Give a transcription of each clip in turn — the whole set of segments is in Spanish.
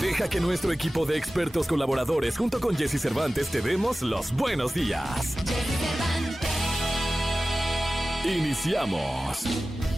Deja que nuestro equipo de expertos colaboradores junto con Jesse Cervantes te demos los buenos días. Iniciamos.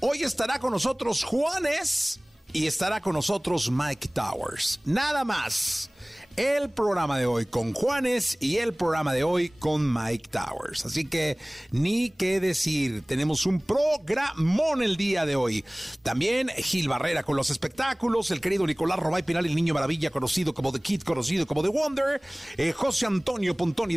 Hoy estará con nosotros Juanes y estará con nosotros Mike Towers. Nada más el programa de hoy con Juanes y el programa de hoy con Mike Towers. Así que ni qué decir, tenemos un programón el día de hoy. También Gil Barrera con los espectáculos, el querido Nicolás Romay Pinal, el niño maravilla, conocido como The Kid, conocido como The Wonder, eh, José Antonio Pontoni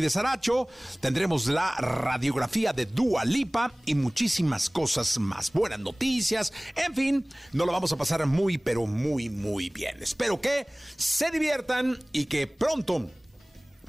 de Saracho, tendremos la radiografía de Dua Lipa y muchísimas cosas más. Buenas noticias, en fin, nos lo vamos a pasar muy, pero muy, muy bien. Espero que se diviertan y que pronto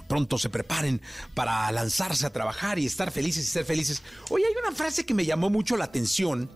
pronto se preparen para lanzarse a trabajar y estar felices y ser felices. Hoy hay una frase que me llamó mucho la atención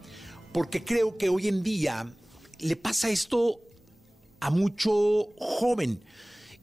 porque creo que hoy en día le pasa esto a mucho joven,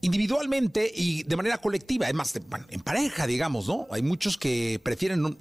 individualmente y de manera colectiva, además en pareja, digamos, ¿no? Hay muchos que prefieren,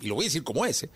y lo voy a decir como es, ¿eh?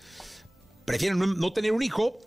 prefieren no tener un hijo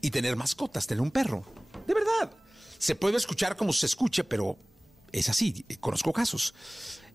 y tener mascotas, tener un perro. De verdad. Se puede escuchar como se escuche, pero es así, conozco casos.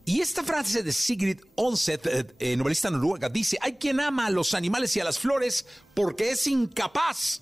Y esta frase de Sigrid Onset, eh, eh, novelista noruega, dice, hay quien ama a los animales y a las flores porque es incapaz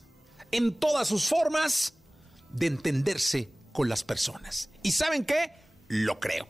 en todas sus formas de entenderse con las personas. ¿Y saben qué? Lo creo.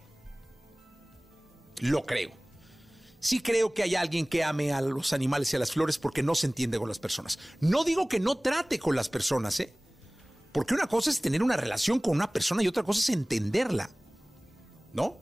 Lo creo. Sí creo que hay alguien que ame a los animales y a las flores porque no se entiende con las personas. No digo que no trate con las personas, ¿eh? Porque una cosa es tener una relación con una persona y otra cosa es entenderla. ¿No?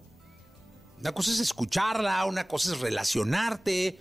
Una cosa es escucharla, una cosa es relacionarte,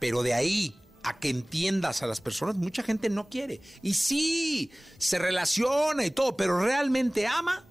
pero de ahí a que entiendas a las personas, mucha gente no quiere. Y sí, se relaciona y todo, pero realmente ama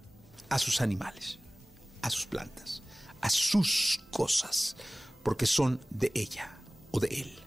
a sus animales, a sus plantas, a sus cosas, porque son de ella o de él.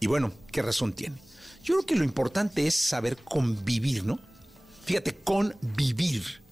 Y bueno, ¿qué razón tiene? Yo creo que lo importante es saber convivir, ¿no? Fíjate, convivir.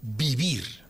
Vivir.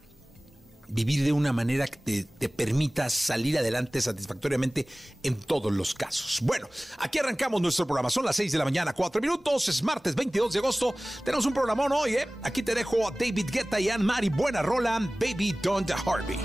Vivir de una manera que te, permita salir adelante satisfactoriamente en todos los casos. Bueno, aquí arrancamos nuestro programa. Son las 6 de la mañana, 4 minutos. Es martes 22 de agosto. Tenemos un programón hoy, ¿eh? Aquí te dejo a David Guetta y Anne Mari. Buena rola, Baby Don't Harvey.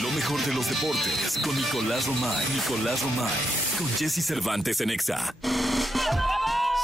Lo mejor de los deportes con Nicolás Romay. Nicolás Romay. Con Jesse Cervantes en Exa.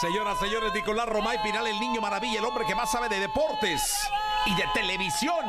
Señoras, señores, Nicolás Romay Pinal, el niño maravilla, el hombre que más sabe de deportes y de televisión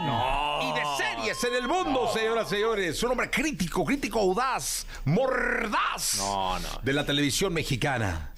y de series en el mundo, señoras, señores. Un hombre crítico, crítico audaz, mordaz no, no. de la televisión mexicana.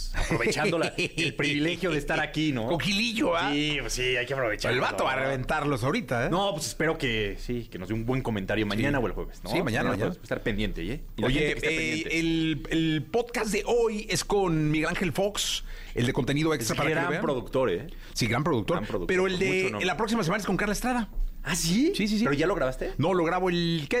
Aprovechando el privilegio de estar aquí, ¿no? Coquilillo, ¿ah? Sí, pues sí, hay que aprovechar. El vato va a reventarlos ahorita, ¿eh? No, pues espero que sí, que nos dé un buen comentario mañana o el jueves, ¿no? Sí, mañana, mañana. Pues, estar pendiente, ¿eh? Oye, eh, el, el, podcast de hoy es con Miguel Ángel Fox, el de contenido extra es para gran que productor, ¿eh? Sí, gran productor. Gran productor pero el de la próxima semana es con Carla Estrada. ¿Ah, sí? Sí, sí, sí. ¿Pero ya lo grabaste? No, lo grabo el... ¿Qué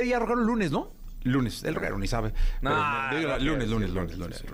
día rogaron? El lunes, ¿no? Lunes. El rogero ni sabe. Lunes, lunes, lunes, lunes.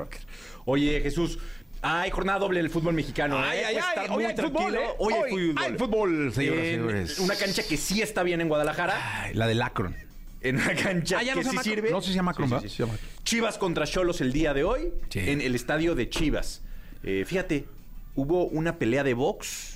Oye, Jesús, hay jornada doble del fútbol mexicano. Ay, ¿eh? ay, ay. Hoy hay fútbol, ¿eh? Hoy, hay fútbol. Fútbol, señoras y señores. Una cancha que sí está bien en Guadalajara. Ay, la del Akron. En una cancha ah, ya que no sí sirve. No sé si se llama Akron, sí. Chivas contra Cholos el día de hoy en el estadio de Chivas. Eh, fíjate, hubo una pelea de box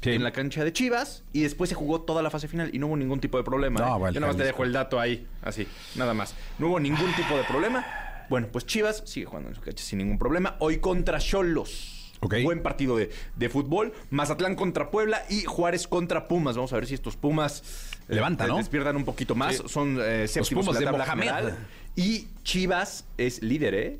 Sí. en la cancha de Chivas y después se jugó toda la fase final y no hubo ningún tipo de problema. No, ¿eh? Yo nada más te dejo el dato ahí, así, nada más. No hubo ningún tipo de problema. Bueno, pues Chivas sigue jugando en su cancha sin ningún problema. Hoy contra Cholos. Ok. Buen partido de, de fútbol. Mazatlán contra Puebla y Juárez contra Pumas. Vamos a ver si estos Pumas eh, Levanta, ¿no? despiertan un poquito más. Sí. Son eh, séptimos Pumas en la de tabla Mohamed. general. Y Chivas es líder, ¿eh?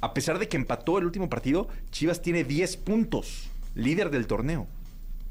A pesar de que empató el último partido, Chivas tiene 10 puntos. Líder del torneo.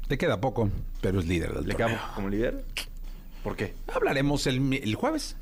Te queda poco, pero es líder del ¿Le torneo. quedamos como líder? ¿Por qué? Hablaremos el, el jueves.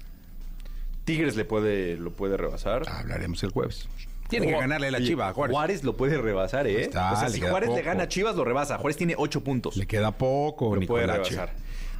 Tigres le puede, lo puede rebasar. Hablaremos el jueves. Tiene que ganarle la Chiva a Juárez. lo puede rebasar, ¿eh? Está, o sea, le si queda Juárez le gana a Chivas, lo rebasa. Juárez tiene 8 puntos. Le queda poco, lo puede rebasar.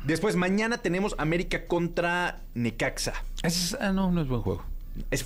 Después, mañana tenemos América contra Necaxa. Es- ah, no, no es buen juego.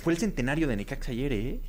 Fue el centenario de Necaxa ayer, ¿eh?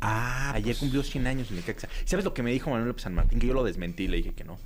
Ah, Ayer cumplió 100 años el Necaxa. ¿Sabes lo que me dijo Manuel López San Martín? Que yo lo desmentí, le dije que no.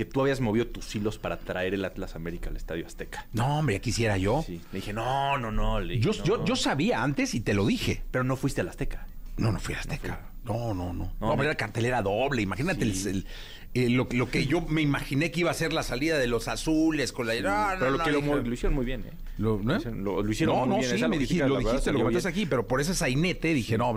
Que tú habías movido tus hilos para traer el Atlas América al Estadio Azteca. No, hombre, ya quisiera yo. Sí. Le dije, no, no, no. Le dije, Yo, no. yo, yo sabía antes y te lo dije. Pero no fuiste al Azteca. No, no fui a Azteca. No, no, no. No, No, era cartelera doble. Imagínate el- el- el- lo, lo que yo me imaginé que iba a ser la salida de los azules con la. No, no, pero lo no, que lo, lo hicieron muy bien, ¿eh? Lo, ¿no? Lo hicieron- no, muy no, bien. sí, Esa me lo dijiste, lo dijiste, lo bien. aquí, pero por ese sainete dije, no,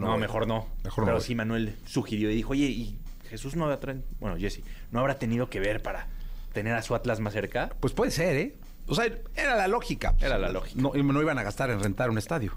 no. No, mejor no. Mejor no Pero sí, Manuel sugirió y dijo, oye, ¿y Jesús no habrá bueno, Jesse, no habrá tenido que ver para tener a su Atlas más cerca? Pues puede ser, ¿eh? O sea, era la lógica. Era la lógica. No, no iban a gastar en rentar un estadio.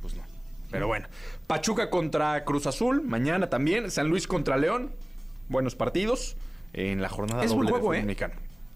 Pues no. Pero bueno. Pachuca contra Cruz Azul, mañana también. San Luis contra León. Buenos partidos. En la jornada Es doble de juego, fútbol ¿eh?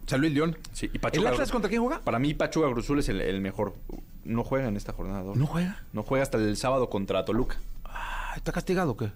San Luis León. Sí, y ¿El Pachuca. Atlas contra quién juega? Para mí, Pachuca Cruz Azul es el, el mejor. No juega en esta jornada doble. ¿No juega? No juega hasta el sábado contra Toluca. Ah, ¿Está castigado o qué?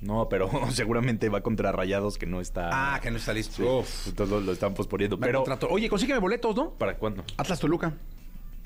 No, pero seguramente va contra Rayados que no está. Ah, que no está listo. Sí. Uf. Entonces lo, lo están posponiendo. Pero. Oye, consígueme boletos, ¿no? ¿Para cuándo? Atlas Toluca.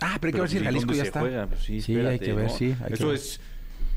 Ah, pero hay que Pero, ver si el ¿y Jalisco ya está. juega? Pues sí, sí, hay que ver, ¿no? sí. hay Eso es.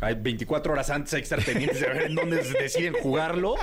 Hay 24 horas antes hay que estar pendientes de ver en dónde deciden jugarlo.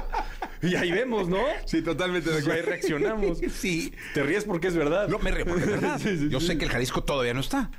Y ahí vemos, ¿no? Sí, totalmente Pues ahí reaccionamos. Sí. Te ríes porque es verdad. No, me río porque es verdad. Sí, sí, Yo sí. sé que el Jalisco todavía no está.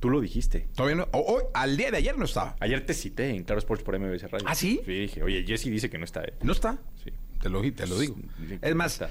Tú lo dijiste. Todavía no. o- Hoy, al día de ayer no estaba. Ayer te cité en Claro Sports por MBS Radio. ¿Ah, sí? Sí, dije, oye, Jesse dice que no está. ¿eh? ¿No está? Sí. Te lo, te lo digo. Sí, Es más, está.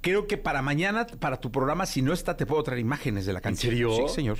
creo que para mañana, para tu programa, si no está, te puedo traer imágenes de la cancha. serio? Sí, señor.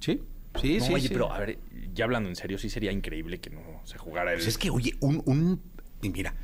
Sí, sí, No, sí. oye, sí. pero a ver, ya hablando en serio, sí sería increíble que no se jugara el. Pues es que, oye, un, un- Mira,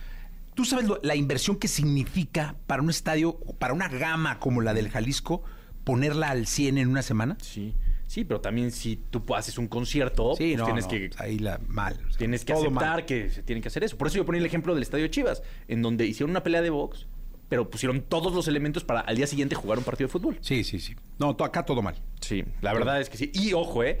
¿tú sabes lo- la inversión que significa para un estadio, para una gama como la del Jalisco, ponerla al 100 en una semana? Sí, sí, pero también si tú haces un concierto, Sí, pues no, tienes no, que ahí la mal. o sea, Tienes que aceptar mal. que se tiene que hacer eso. Por eso yo ponía el ejemplo del Estadio Chivas, en donde hicieron una pelea de box, pero pusieron todos los elementos para al día siguiente jugar un partido de fútbol. Sí, sí, sí. No, acá todo mal. Sí, la verdad es que sí. Y ojo, ¿eh?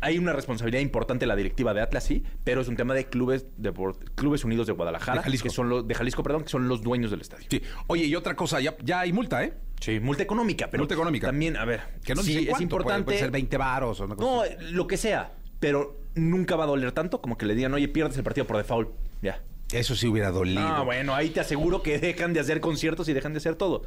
Hay una responsabilidad importante en la directiva de Atlas, sí, pero es un tema de clubes de clubes unidos de Guadalajara, De Jalisco. que son los de Jalisco, perdón, que son los dueños del estadio. Sí. Oye, y otra cosa, ya, ya hay multa, ¿eh? Sí, multa económica, pero Multa económica. también, a ver, Que no sí, es importante. Puede, puede ser 20 varos o una cosa No, lo que sea, pero nunca va a doler tanto como que le digan, oye, pierdes el partido por default. Ya. Eso sí hubiera dolido. Ah, bueno, ahí te aseguro que dejan de hacer conciertos y dejan de hacer todo.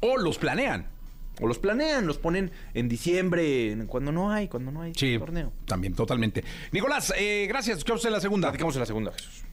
O los planean. O los planean, los ponen en diciembre, cuando no hay, cuando no hay Sí, torneo. también, totalmente. Nicolás, eh, gracias. ¿Qué en la segunda? Platicamos en la segunda, Jesús.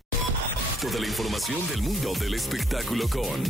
Toda la información del mundo del espectáculo con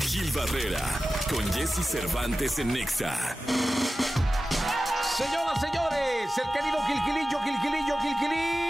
Gil Barrera, con Jesse Cervantes en Nexa. Señoras, señores, el querido Gilgilillo, Gilgilín, el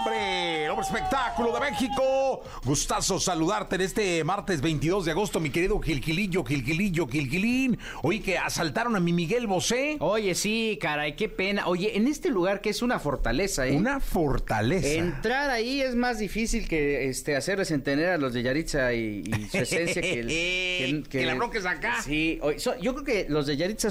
hombre, el hombre espectáculo de México. Gustazo saludarte en este martes 22 de agosto, mi querido Gilgilillo, Gilgilillo, Gilgilín. Oí que asaltaron a mi Miguel Bosé. Oye, sí, caray, qué pena. Oye, en este lugar que es una fortaleza, ¿eh? Una fortaleza. Entrar ahí es más difícil que este hacerles entender a los de Yaritza y, y su esencia que, el- Que la bronca es acá. Sí, oye, so- yo creo que los de Yaritza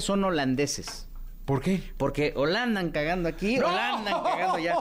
son holandeses. ¿Por qué? Porque o la andan cagando aquí o la andan cagando allá.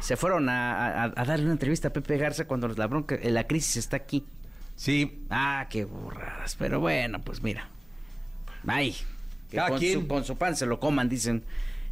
Se fueron a, a- a darle una entrevista a Pepe Garza cuando la bronca, la crisis está aquí. Sí. Ah, qué burradas. Pero bueno, pues mira. Ay, que con, quien. Su, con su pan se lo coman, dicen.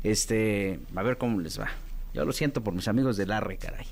Este, a ver cómo les va. Yo lo siento por mis amigos del Arre, caray.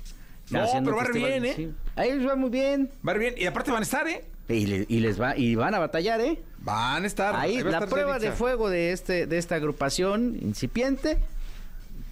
No, pero va bien, ¿eh? sí. Ahí les va muy bien. Va bien. Y aparte van a estar, ¿eh? Y, le- y les va, y van a batallar, ¿eh? Van a estar. Ahí va a la estar prueba de fuego de este, de esta agrupación incipiente,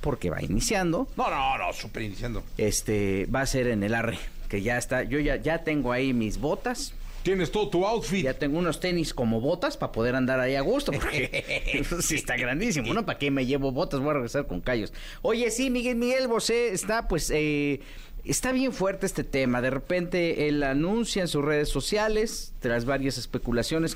porque va iniciando, No, no, no, súper iniciando. este, va a ser en el Arre, que ya está, yo ya, ya tengo ahí mis botas, Tienes todo tu outfit. Ya tengo unos tenis como botas para poder andar ahí a gusto, porque sí está grandísimo, ¿no? ¿Para qué me llevo botas? Voy a regresar con callos. Oye, sí, Miguel Miguel Bosé está, pues, eh, Está bien fuerte este tema. De repente él anuncia en sus redes sociales, tras varias especulaciones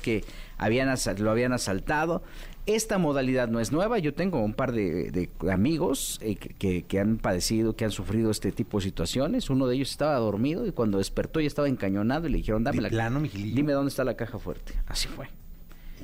que habían lo habían asaltado. Esta modalidad no es nueva. Yo tengo un par de, de amigos eh, que- han padecido, que han sufrido este tipo de situaciones. Uno de ellos estaba dormido y cuando despertó ya estaba encañonado y le dijeron, dame ¿De la plano? Dime dónde está la caja fuerte. Así fue.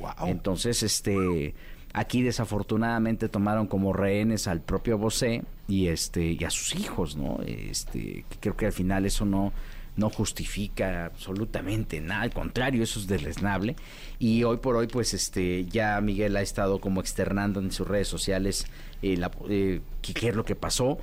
Wow. Entonces, este, aquí desafortunadamente tomaron como rehenes al propio Bosé y este y a sus hijos, ¿no? Este, creo que al final eso no no justifica absolutamente nada, al contrario, eso es deleznable. Y hoy por hoy, pues, este, ya Miguel ha estado como externando en sus redes sociales eh, la- eh, qué es lo que pasó.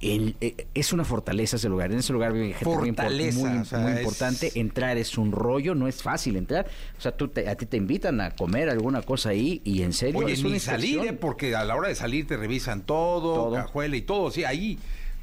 El- eh, es una fortaleza ese lugar. En ese lugar vive gente muy, Fortaleza, muy, o sea, muy es- importante. Entrar es un rollo, no es fácil entrar. O sea, tú te- a ti te invitan a comer alguna cosa ahí y en serio Oye, es una salir. ¿eh? porque a la hora de salir te revisan todo, Todo. cajuela y todo. Sí, ahí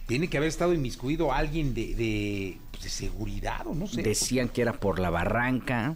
tiene que haber estado inmiscuido alguien de, de, pues, de seguridad o no sé. Decían que era por la barranca,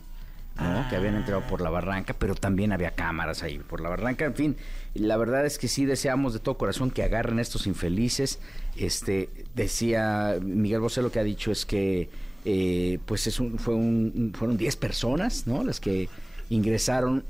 ¿no? que habían entrado por la barranca, pero también había cámaras ahí por la barranca. En fin, la verdad es que sí deseamos de todo corazón que agarren a estos infelices. Este decía Miguel Bosé lo que ha dicho es que eh, pues es un, fue un, fueron 10 personas, ¿no? Las que ingresaron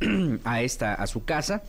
a esta a su casa.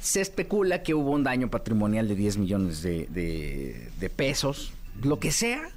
Se especula que hubo un daño patrimonial de 10 millones de, de- de pesos, lo que sea.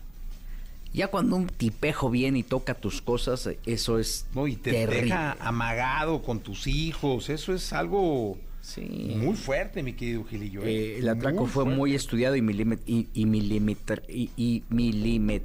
Ya cuando un tipejo viene y toca tus cosas, eso es No, y te terrible. deja amagado con tus hijos. Eso es algo Sí. muy fuerte, mi querido Gilillo. ¿eh? Eh, el atraco Muy fue fuerte. muy estudiado y, milimet- y, y milimetra- y- milimet-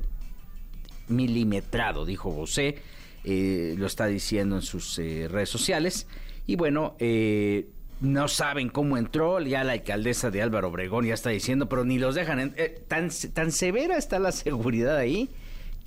milimetrado, dijo José. Eh, lo está diciendo en sus eh, redes sociales. Y bueno, eh, no saben cómo entró. Ya la alcaldesa de Álvaro Obregón ya está diciendo, pero ni los dejan. en- eh, tan, tan severa está la seguridad ahí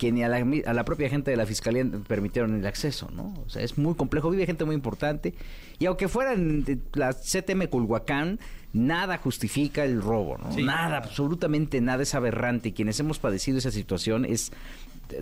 que ni a la, mi- a la propia gente de la fiscalía permitieron el acceso, ¿no? O sea, es muy complejo, vive gente muy importante. Y aunque fueran de la CTM Culhuacán, nada justifica el robo, ¿no? Sí. Nada, absolutamente nada es aberrante. Y quienes hemos padecido esa situación es,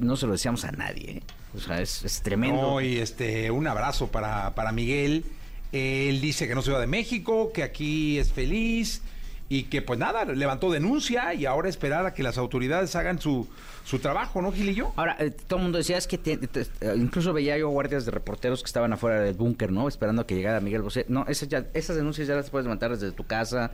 no se lo deseamos a nadie, ¿eh? O sea, es, es tremendo. No, y este, un abrazo para, para Miguel. Él dice que no se va de México, que aquí es feliz y que pues nada, levantó denuncia y ahora esperar a que las autoridades hagan su, su trabajo, ¿no, Gilillo? Ahora, eh, todo el mundo decía, es que te- te- eh, incluso veía yo guardias de reporteros que estaban afuera del búnker, ¿no? Esperando a que llegara Miguel Bosé. No, esas, ya, esas denuncias ya las puedes levantar desde tu casa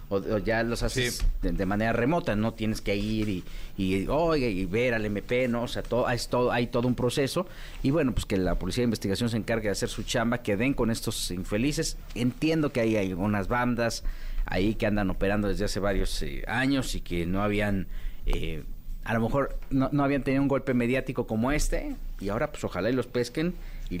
o, o ya los haces Sí. de, de manera remota, no tienes que ir y, y, oiga, y ver al MP, ¿no? O sea, todo, es todo, hay todo un proceso. Y bueno, pues que la Policía de Investigación se encargue de hacer su chamba, que den con estos infelices. Entiendo que hay algunas bandas ahí que andan operando desde hace varios eh, años y que no habían... eh, a lo mejor no, no habían tenido un golpe mediático como este y ahora pues ojalá y los pesquen y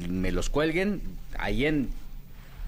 me los cuelguen ahí en,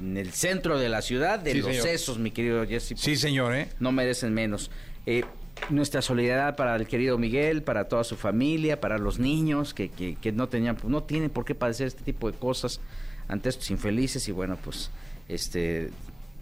en el centro de la ciudad de Sí, los señor. sesos, mi querido Jesse. Sí, señor, ¿eh? No merecen menos. Eh, nuestra solidaridad para el querido Miguel, para toda su familia, para los niños que, que, que no tenían, pues, no tienen por qué padecer este tipo de cosas ante estos infelices y bueno, pues este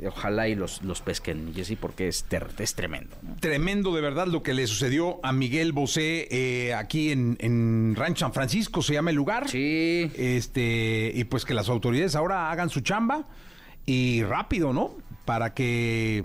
ojalá y los, los pesquen, Jesse, porque es, ter- es tremendo. ¿no? Tremendo de verdad lo que le sucedió a Miguel Bosé eh, aquí en, en Rancho San Francisco, se llama el lugar. Sí. Este, y pues que las autoridades ahora hagan su chamba y rápido, ¿no? Para que,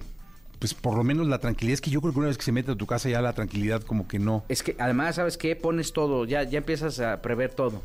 pues por lo menos la tranquilidad. Es que yo creo que una vez que se mete a tu casa ya la tranquilidad como que no. Es que además, ¿sabes qué? Pones todo, ya, ya empiezas a prever todo.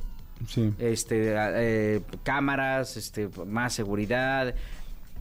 Sí. Este, eh, cámaras, este, más seguridad.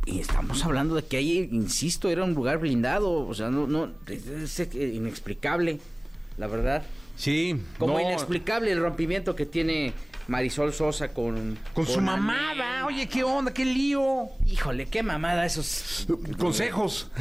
Y estamos hablando de que ahí, insisto, era un lugar blindado. O sea, no, no, es, inexplicable, la verdad. Sí. Como no, inexplicable el rompimiento que tiene Marisol Sosa con... Con su Anel. mamada. Oye, ¿qué onda? ¿Qué lío? Híjole, qué mamada esos... Consejos.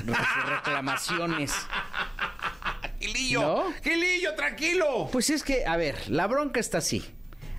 reclamaciones. ¿Qué lío? ¿No? ¿Qué lío? Tranquilo. Pues es que, a ver, la bronca está así.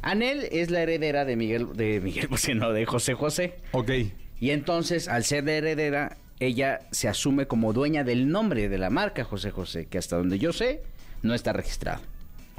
Anel es la heredera de Miguel, de Miguel Bosé, no, de José José. Ok. Y entonces, al ser la heredera, ella se asume como dueña del nombre de la marca José José, que hasta donde yo sé, no está registrado.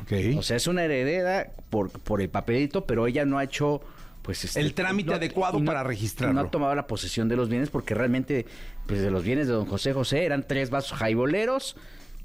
Ok. O sea, es una heredera por, por el papelito, pero ella no ha hecho pues este, El trámite adecuado y para registrarlo. No ha tomado la posesión de los bienes porque realmente pues de los bienes de don José José eran tres vasos jaiboleros,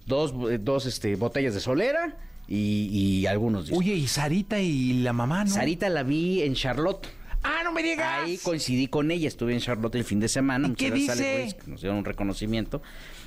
dos, eh, dos este, botellas de solera y, y algunos discos. Oye, y Sarita y la mamá, ¿no? Sarita la vi en Charlotte. Ah, no me digas. Ahí coincidí con ella, estuve en Charlotte el fin de semana. ¿Y qué dice? Ale Ruiz, que nos dieron un reconocimiento.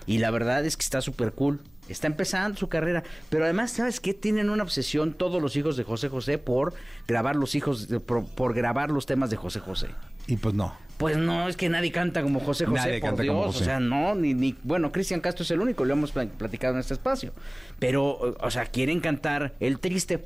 Y la verdad es que está súper cool. Está empezando su carrera. Pero además, ¿sabes qué? Tienen una obsesión todos los hijos de José José por grabar los hijos, por, por grabar los temas de José José. Y pues no. Pues no, es que nadie canta como José José, Nadie por canta Dios. como José. O sea, no, ni, ni bueno, Cristian Castro es el único, lo hemos pla- platicado en este espacio. Pero, o sea, quieren cantar el triste.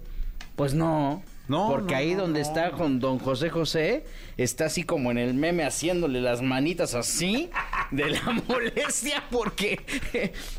Pues no. No, Porque no, ahí no, donde no. está con don José José, está así como en el meme haciéndole las manitas así de la molestia, porque,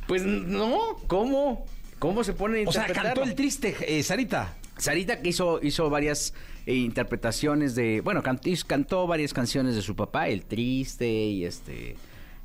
pues no, ¿cómo? ¿Cómo se pone a O sea, cantó el triste, eh, Sarita. Sarita que hizo, hizo varias eh, interpretaciones de. Bueno, cantó, cantó varias canciones de su papá, El Triste y este.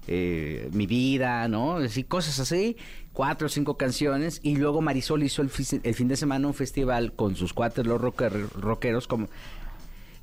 eh, Mi Vida, ¿no? Así, cosas así. Cuatro o cinco canciones. Y luego Marisol hizo el, fi- el fin de semana un festival con sus cuates, los rocker- rockeros, como.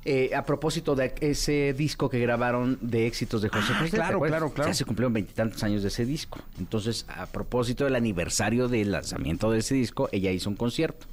eh, a propósito de ese disco que grabaron de éxitos de José Ah, José. ¿te claro, claro, claro. Ya se cumplieron veintitantos años de ese disco. Entonces, a propósito del aniversario del lanzamiento de ese disco, ella hizo un concierto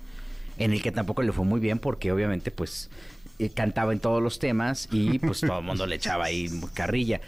en el que tampoco le fue muy bien porque obviamente pues eh, cantaba en todos los temas y pues todo el mundo le echaba ahí carrilla.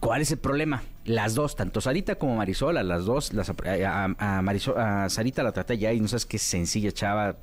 ¿Cuál es el problema? Las dos, tanto Sarita como Marisol, a las dos, las, a, a Marisol, a Sarita la traté ya y no sabes qué sencilla chava.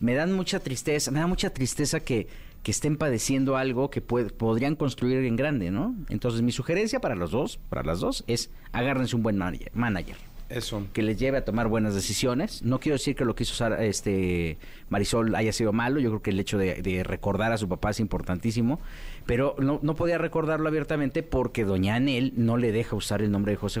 Me dan mucha tristeza, me da mucha tristeza que, que estén padeciendo algo que puede- podrían construir en grande, ¿no? Entonces mi sugerencia para los dos, para las dos, es agárrense un buen manager. manager Eso. que les lleve a tomar buenas decisiones. No quiero decir que lo que hizo Sara- este Marisol haya sido malo, yo creo que el hecho de, de recordar a su papá es importantísimo, pero no, no podía recordarlo abiertamente porque doña Anel no le deja usar el nombre de José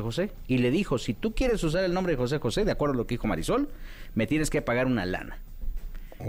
José. Y le dijo, si tú quieres usar el nombre de José José, de acuerdo a lo que dijo Marisol, me tienes que pagar una lana.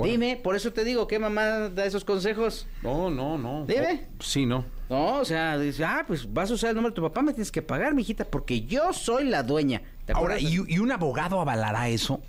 Dime, por eso te digo, ¿qué mamá da esos consejos? No, no, no. Dime. Oh, sí, no. No, o sea, dice, ah, pues vas a usar el nombre de tu papá, me tienes que pagar, mijita, porque yo soy la dueña. ¿Te Ahora? ¿y, y un abogado avalará eso?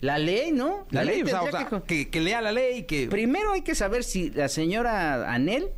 La ley, ¿no? La, ley, o sea, o sea, que- que, que lea la ley, que... Primero hay que saber si la señora Anel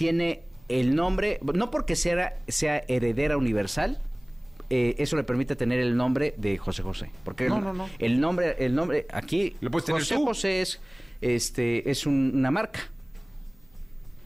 tiene el nombre, no porque sea, sea heredera universal, eh, eso le permite tener el nombre de José José. Porque No, el, no, no. el nombre, el nombre aquí, Lo puedes tener José tú. José es, este, es un- una marca.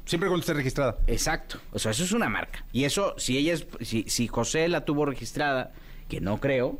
Siempre cuando esté registrada. Exacto. O sea, eso es una marca. Y eso, si ella es, si, si José la tuvo registrada, que no creo,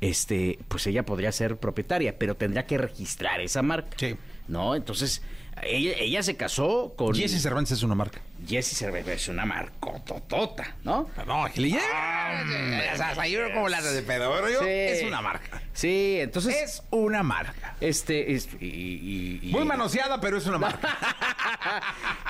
este, pues ella podría ser propietaria, pero tendría que registrar esa marca. Sí. ¿No? Entonces, ella, ella se casó con. Jesse Cervantes es una marca. Jesse Cervantes es una marcototota, ¿no? No, Gili, ya, ya sabes, ahí como la de pedo, pero yo, Sí. es una marca. Sí, entonces. Es una marca. Este, es- y- y- y- Muy manoseada, pero es una marca.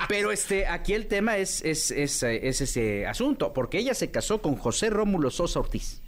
Pero este, aquí el tema es, es, es, es ese asunto, porque ella se casó con José Rómulo Sosa Ortiz.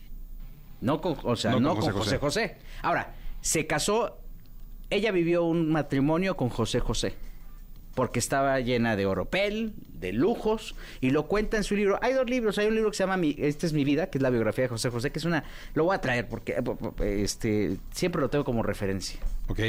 No con, o sea, No no, con con José José, José Ahora, se casó, ella vivió un matrimonio con José José, porque estaba llena de oropel, de lujos, y lo cuenta en su libro. Hay dos libros, hay un libro que se llama mi, Esta es mi vida, que es la biografía de José José, que es una, lo voy a traer porque eh, este, siempre lo tengo como referencia. ok.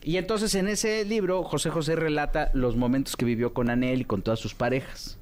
Y entonces en ese libro José José relata los momentos que vivió con Anel y con todas sus parejas.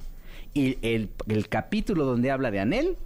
Y el, el capítulo donde habla de Anel,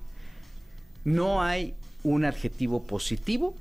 no hay un adjetivo positivo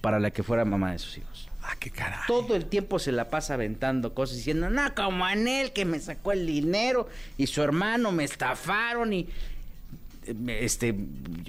para la que fuera mamá de sus hijos. Ah, qué caray. Todo el tiempo se la pasa aventando cosas diciendo, no, como Anel que me sacó el dinero y su hermano me estafaron y este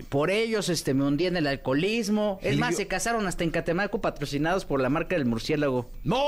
por ellos este me hundí en el alcoholismo. Es más, se casaron hasta en Catemaco patrocinados por la marca del murciélago. ¡No!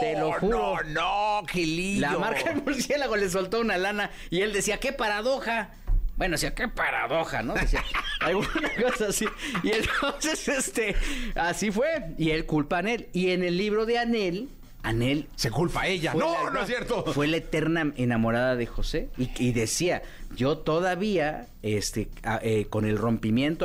Te lo juro. No, no, Gilillo. La marca del murciélago le soltó una lana y él decía, qué paradoja. Bueno, decía, qué paradoja, ¿no? Decía, alguna cosa así. Y entonces, este, así fue. Y él culpa a Anel. Y en el libro de Anel, Anel Se culpa a ella. No, la- no es cierto. Fue la eterna enamorada de José y, y decía, yo todavía, este, a- eh, con el rompimiento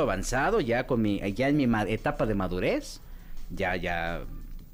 avanzado, ya con mi, ya en mi etapa de madurez, ya, ya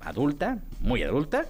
adulta, muy adulta,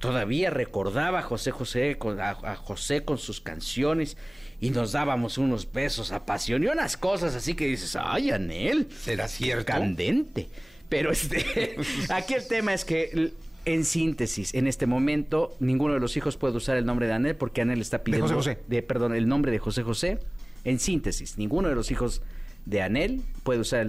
todavía recordaba a José José, con, a, a José con sus canciones y nos dábamos unos besos apasionados y unas cosas así que dices, ay, Anel, ¿Será cierto? candente. Pero este, aquí el tema es que, en síntesis, en este momento, ninguno de los hijos puede usar el nombre de Anel porque Anel está pidiendo. José José. de- perdón, el nombre de José José. En síntesis, ninguno de los hijos de Anel puede usar el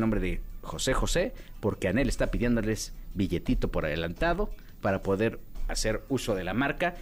nombre de José José porque Anel está pidiéndoles billetito por adelantado para poder hacer uso de la marca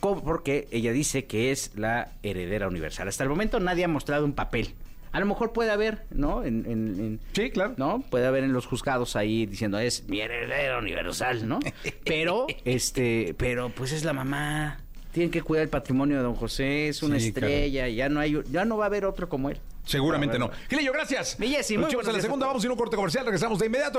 porque ella dice que es la heredera universal. Hasta el momento nadie ha mostrado un papel. A lo mejor puede haber, ¿no? En, en- en- Sí, claro. ¿no? Puede haber en los juzgados ahí diciendo es mi heredera universal, ¿no? Pero, este, pero pues es la mamá. Tienen que cuidar el patrimonio de don José, es una Sí, estrella, ya no hay, ya no va a haber otro como él. Seguramente No. Gilillo, gracias. Mi Jessy, Nos muy vemos buenos en la a segunda, vamos a ir a un corte comercial, regresamos de inmediato.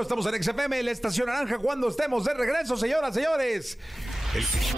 Estamos en XFM, la estación naranja, cuando estemos de regreso, señoras, señores.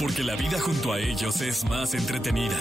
Porque la vida junto a ellos es más entretenida.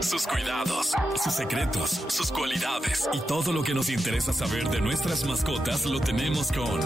Sus cuidados, sus secretos, sus cualidades y todo lo que nos interesa saber de nuestras mascotas lo tenemos con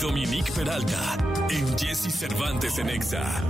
Dominique Peralta en Jesse Cervantes en Exa.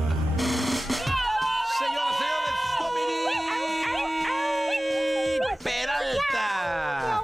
Peralta.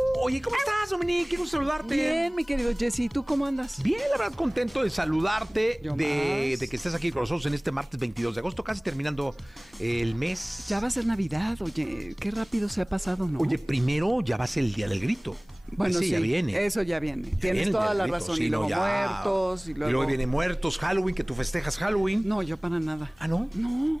Oye, ¿cómo estás, Dominique? Gusto saludarte. Bien, mi querido Jesse, ¿tú cómo andas? Bien, la verdad, contento de saludarte, de, que estés aquí con nosotros en este martes 22 de agosto, casi terminando el mes. Ya va a ser Navidad, oye, qué rápido se ha pasado, ¿no? Oye, primero ya va a ser el día del grito. bueno, sí, ya viene. Eso ya viene. Ya Tienes viene toda la razón. Sí, y no, luego ya. muertos, y luego... viene muertos, Halloween, que tú festejas Halloween. No, yo para nada. ¿Ah, no? No,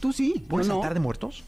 tú sí. ¿Pones no, no. altar de muertos?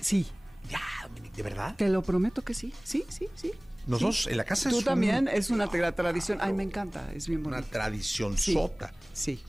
Sí, Ya, Dominique, ¿de verdad? te lo prometo que sí. Sí, sí, sí. Nosotros en la casa Tú es un- también, es una tra- tradición. Ay, me encanta, es bien una bonito. tradición Sí. sota. Sí,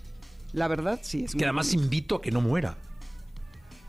la verdad sí, es Que además bonito. invito a que no muera.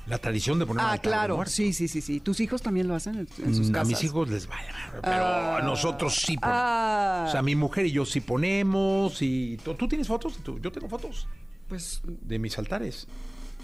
La tradición de poner Ah, claro, sí, sí, sí, sí. ¿Tus hijos también lo hacen en, en sus Mm, casas? A mis hijos les vale, pero Ah. nosotros sí ponemos. Ah. O sea, mi mujer y yo sí ponemos y ¿tú, tú tienes fotos? ¿Tú- Yo tengo fotos Pues, de mis altares.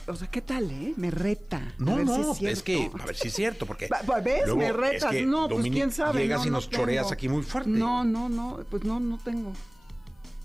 O sea, ¿qué tal, eh? Me reta. A No, si no, es, es, que a ver si es cierto porque ¿Ves? luego me es retas. que, no, pues quién sabe. Llegas no, y no nos choreas tengo. aquí muy fuerte. No, no, no, pues no, no tengo.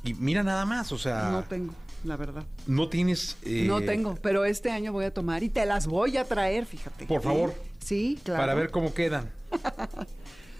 Y mira nada más, o sea, No tengo, la verdad. no tienes eh, no tengo, pero este año voy a tomar y te las voy a traer, fíjate. Por favor. Sí, claro. para ver cómo quedan.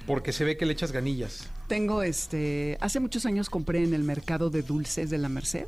Porque se ve que le echas ganillas. Tengo este. Hace muchos años compré en el mercado de dulces de la Merced.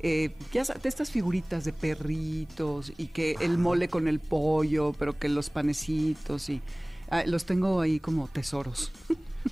Eh, ya sabes, de estas figuritas de perritos y que el mole con el pollo, pero que los panecitos y ah, los tengo ahí como tesoros.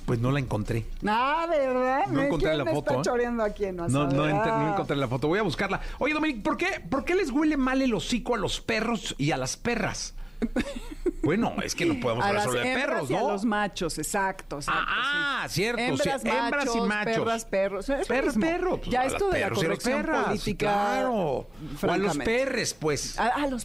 Pues no la encontré. Ah, ¿verdad? No ¿Me- encontré quién la foto, está ¿eh? choreando No, no, enter- no encontré la foto. Voy a buscarla. Oye, Dominic, ¿por qué, ¿por qué les huele mal el hocico a los perros y a las perras? Bueno, es que no podemos A hablar las solo de hembras perros, y a ¿no? los machos, exacto. exacto, Ah, ah, sí. cierto, sí, Hembras, hembras y machos, machos. Perras, perros. Es lo Perro, mismo. perro. pues, ya a esto de la perros a corrección perras, política. claro. O a los perres, pues. Ah, ah, los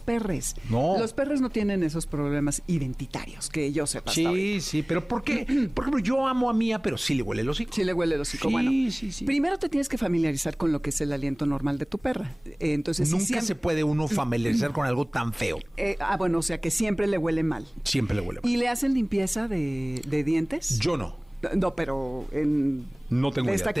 perres. No. Los perros no tienen esos problemas identitarios que yo sepa. hasta. Sí, sí, pero ¿por qué? Por ejemplo, yo amo a Mía, pero sí le huele el hocico. Sí le huele el hocico. Sí, bueno, sí, sí. primero te tienes que familiarizar con lo que es el aliento normal de tu perra. Entonces, Nunca siempre- se puede uno familiarizar con algo tan feo. eh, ah, bueno, o sea que siempre le huele mal. Siempre le huele mal. ¿Y le hacen limpieza de, de dientes? Yo no. No, pero en... No tengo de idea. esta que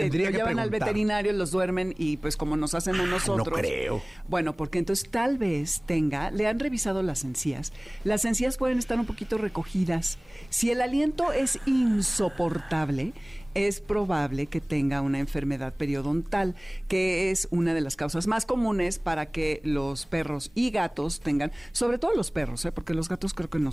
Tendría lo que llevan al veterinario, los duermen y pues como nos hacen a Ah, no nosotros. creo. Bueno, porque entonces tal vez tenga, le han revisado las encías. Las encías pueden estar un poquito recogidas. Si el aliento es insoportable, es probable que tenga una enfermedad periodontal, que es una de las causas más comunes para que los perros y gatos tengan, sobre todo los perros, ¿eh? porque los gatos creo que no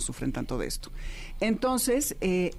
sufren tanto de esto. Entonces, eh,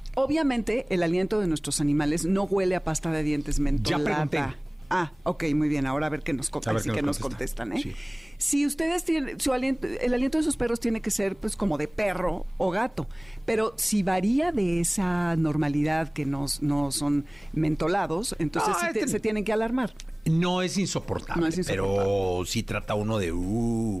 Obviamente, el aliento de nuestros animales no huele a pasta de dientes mentolada. pregunté. Ah, ok, muy bien. Ahora a ver qué nos, co- A ver sí que nos contestan. contestan, ¿eh? Sí. Si ustedes tienen su aliento, el aliento de sus perros tiene que ser pues como de perro o gato, pero si varía de esa normalidad que no, no son mentolados, entonces No, sí te- este- se tienen que alarmar. No es insoportable, No es insoportable. pero sí trata uno de, uh,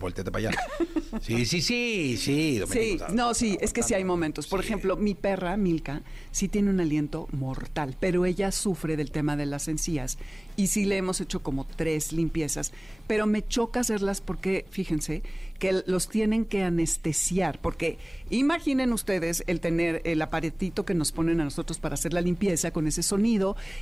volteate para allá. Sí, sí, sí, sí. Domenico, Sí, no, sí, es que sí hay momentos. Por Sí. ejemplo, mi perra, Milka, sí tiene un aliento mortal, pero ella sufre del tema de las encías y sí le hemos hecho como tres limpiezas, pero me choca hacerlas porque, fíjense, que los tienen que anestesiar, porque imaginen ustedes el tener el aparatito que nos ponen a nosotros para hacer la limpieza con ese sonido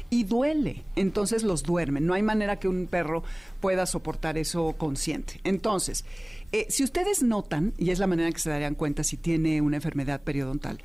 y duele, entonces los duermen. No hay manera que un perro pueda soportar eso consciente. Entonces, eh, si ustedes notan, y es la manera que se darían cuenta si tiene una enfermedad periodontal,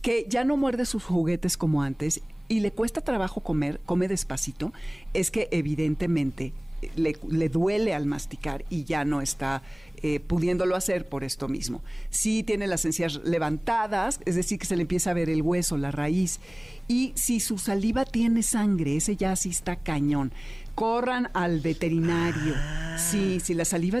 que ya no muerde sus juguetes como antes y le cuesta trabajo comer, come despacito, es que evidentemente eh, le, le duele al masticar y ya no está eh, pudiéndolo hacer por esto mismo. Si tiene las encías levantadas, es decir, que se le empieza a ver el hueso, la raíz, y si su saliva tiene sangre, ese ya sí está cañón. corran al veterinario. Ah. Sí, si la saliva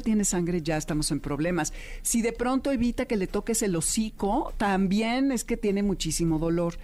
tiene sangre ya estamos en problemas. Si de pronto evita que le toques el hocico, también es que tiene muchísimo dolor.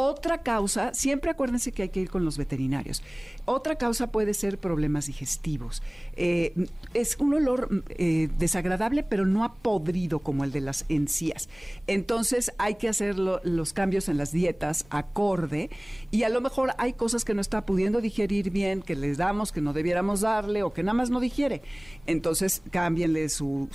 Otra causa, siempre acuérdense que hay que ir con los veterinarios. Otra causa puede ser problemas digestivos. Eh, es un olor eh, desagradable, pero no apodrido como el de las encías. Entonces hay que hacer lo- los cambios en las dietas acorde y a lo mejor hay cosas que no está pudiendo digerir bien, que les damos, que no debiéramos darle o que nada más no digiere. Entonces cámbienle su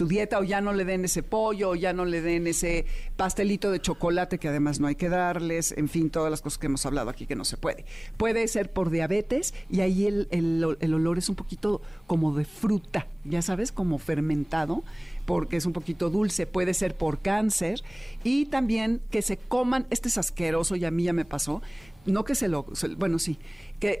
dieta o ya no le den ese pollo o ya no le den ese pastelito de chocolate que además no hay que darles, en fin, todas las cosas que hemos hablado aquí que no se puede. Puede ser por diabetes y ahí el, el- olor es un poquito como de fruta, ya sabes, como fermentado porque es un poquito dulce, puede ser por cáncer y también que se coman, este es asqueroso y a mí ya me pasó, no que se lo, bueno sí, que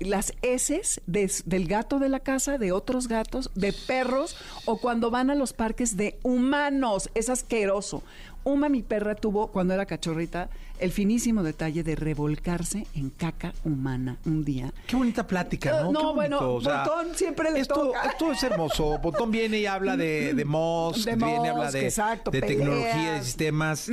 las heces de- del gato de la casa, de otros gatos, de perros o cuando van a los parques de humanos, es asqueroso. Uma, mi perra, tuvo cuando era cachorrita el finísimo detalle de revolcarse en caca humana un día. Qué bonita plática, ¿no? Eh, no, Qué bueno, o sea, Botón siempre le esto, toca. Esto es hermoso. Botón viene y habla de, de Moss, De viene y habla de, exacto, de peleas. tecnología, de sistemas. Y,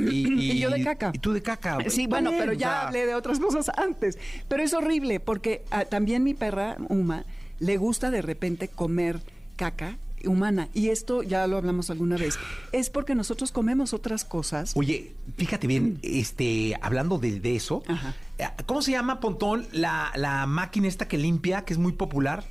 Y yo de caca. Y tú de caca. Sí, Está bueno, bien, pero o ya sea, hablé de otras cosas antes. Pero es horrible porque ah, también mi perra, Uma, le gusta de repente comer caca humana. Y esto ya lo hablamos alguna vez. Es porque nosotros comemos otras cosas. Oye, fíjate bien, este, hablando de, de eso, Ajá. eh, ¿cómo se llama, Pontón, la, la máquina esta que limpia, que es muy popular?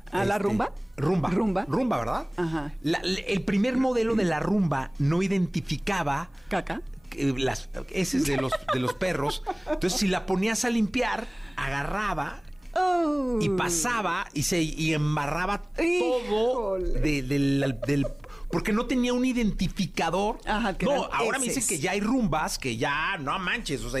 ¿Ah, la Este, rumba? Rumba. Rumba. Rumba, ¿verdad? Ajá. La- el primer modelo de la rumba no identificaba Caca. las heces de los, de los perros. Entonces, si la ponías a limpiar, agarraba Oh. y pasaba y se y embarraba todo de- del, del- porque no tenía un identificador. Ajá, no, ahora me dicen que ya hay rumbas que ya no manches, o sea,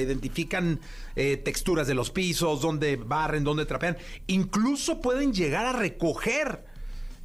identifican eh, texturas de los pisos, dónde barren, dónde trapean, incluso pueden llegar a recoger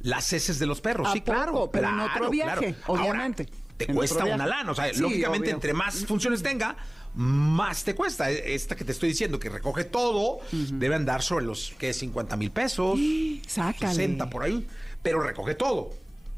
las heces de los perros. ¿A sí, claro, poco? Pero en claro, otro viaje, claro. Ahora, obviamente. te En cuesta una lana, o sea, Sí, lógicamente obvio. entre más funciones tenga, más te cuesta. E- Esta que te estoy diciendo, que recoge todo, debe andar sobre los, ¿qué? 50 mil pesos. Sácale. 60 por ahí. Pero recoge todo.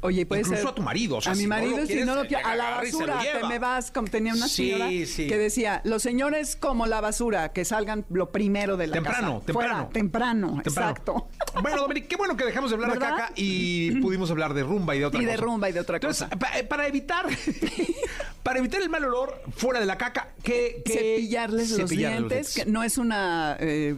Oye, puede Incluso ser. a tu marido, o sea, a mi si no lo marido, si quieres, no lo quiere. A la y basura, te me vas. Como tenía una Sí, señora sí. que decía: los señores como la basura, que salgan lo primero de la Temprano, casa. temprano. Fuera, temprano, Temprano. exacto. Bueno, Dominic, qué bueno que dejamos de hablar ¿Verdad? de caca y pudimos hablar de rumba y de otra Y cosa. de rumba y de otra Entonces, cosa. pa- eh, para evitar para evitar el mal olor fuera de la caca, que, cepillarles los dientes, que no es una, eh,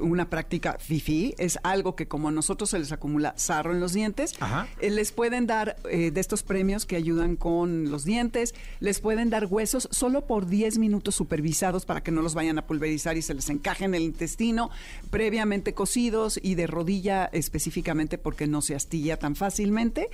una práctica fifi, es algo que como a nosotros se les acumula sarro en los dientes, Ajá. eh, les pueden dar eh, de estos premios que ayudan con los dientes, les pueden dar huesos solo por 10 minutos supervisados para que no los vayan a pulverizar y se les encaje en el intestino, previamente cocidos y de rodilla específicamente porque no se astilla tan fácilmente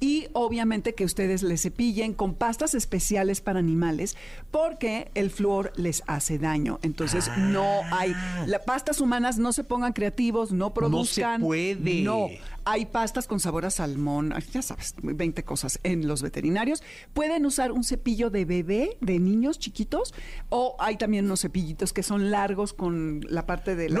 y obviamente que ustedes les cepillen con pastas especiales para animales porque el flúor les hace daño. Entonces no hay las pastas humanas no se pongan creativos, no produzcan puede. No, hay pastas con sabor a salmón, ya sabes, 20 cosas en los veterinarios. Pueden usar un cepillo de bebé de niños chiquitos o hay también unos cepillitos que son largos con la parte de ¿No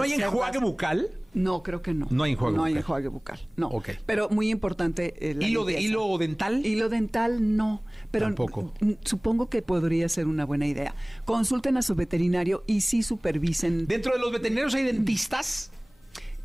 las hay cerdas. enjuague bucal? No, creo que no. No hay enjuague No hay bucal. enjuague bucal. No. Ok. Pero muy importante. eh, la ¿Hilo, de. ¿Hilo dental? Hilo dental no, pero Tampoco. supongo que podría ser una buena idea. Consulten a su veterinario y sí supervisen. ¿Dentro de los veterinarios hay dentistas?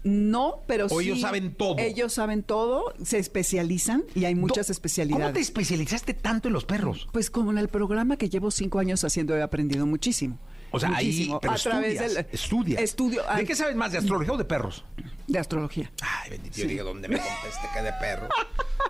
No, pero ¿O sí. ellos saben todo? Ellos saben todo, se especializan y hay muchas Do- especialidades. ¿Cómo te especializaste tanto en los perros? Pues como en el programa que llevo cinco años haciendo he aprendido muchísimo. O sea, Muchísimo. ahí pero a través del estudias. estudio ¿De qué sabes más, de astrología o de perros? de astrología. Ay, bendito Dios, diga dónde me conteste que de perro.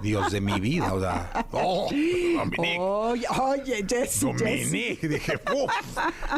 Dios de mi vida, o sea. Oh, Dominique. Oye, oye, Jessy. Dominique, dije, uf,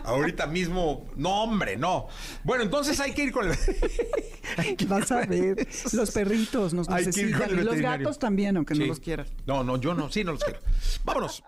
ahorita mismo, no, hombre, no. Bueno, entonces hay que ir con el. Vas a ver, los perritos nos Hay necesitan. Y los gatos también, aunque Sí. no los quieras. No, no, yo no, sí, no los quiero. Vámonos.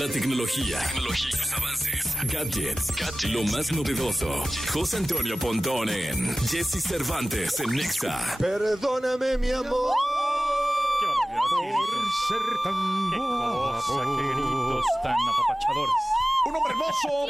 La tecnología, tecnología, sus avances, gadgets, lo más novedoso. José Antonio Pontón en Jesse Cervantes en Nexa. Perdóname, mi amor. Qué cosa, qué gritos tan apapachadores. Un hombre hermoso.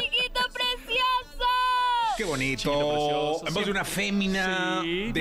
Qué bonito. Chiquito precioso, En voz de una fémina. Sí, de,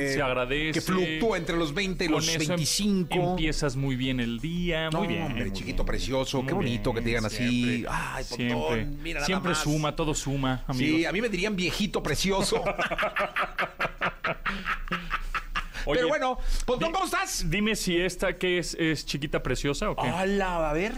bien, se agradece. Que fluctúa entre los 20 y Con los eso em- 25. Empiezas muy bien el día, muy No, bien. hombre, muy chiquito bien. precioso, qué bonito que te digan así. siempre, Ay, Pontón, siempre, mira nada siempre más. suma, todo suma, amigos. Sí, a mí me dirían viejito precioso. Oye, Pero bueno, Pontón, di- ¿cómo estás? Dime si esta que es, es chiquita preciosa o qué. Hola, a ver.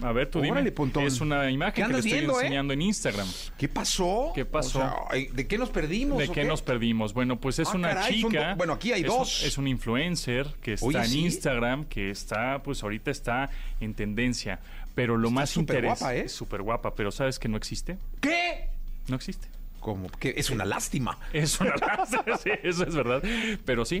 A ver, tú órale, dime. Pontón. Es una ¿Qué imagen que te estoy eh? enseñando en Instagram. ¿Qué pasó? ¿Qué pasó? O sea, ay, ¿De qué nos perdimos? ¿De qué nos perdimos? Bueno, pues es Ah, una caray, chica. bueno, aquí hay es un- dos. es un influencer que está Oye, en ¿sí? Instagram, que está, pues ahorita está en tendencia. Pero lo Está más súper interesante. guapa, ¿eh? Súper guapa, pero ¿sabes que no existe? ¿Qué? No existe. Como que es una lástima. Es una raza, sí, eso es verdad. Pero sí,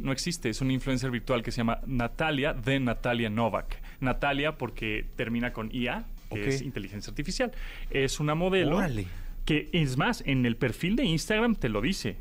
no existe. Es una influencer virtual que se llama Natalia de Natalia Novak. Natalia porque termina con IA, que es inteligencia artificial. Es una modelo Órale. que, es más, en el perfil de Instagram te lo dice.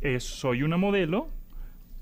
Es, soy una modelo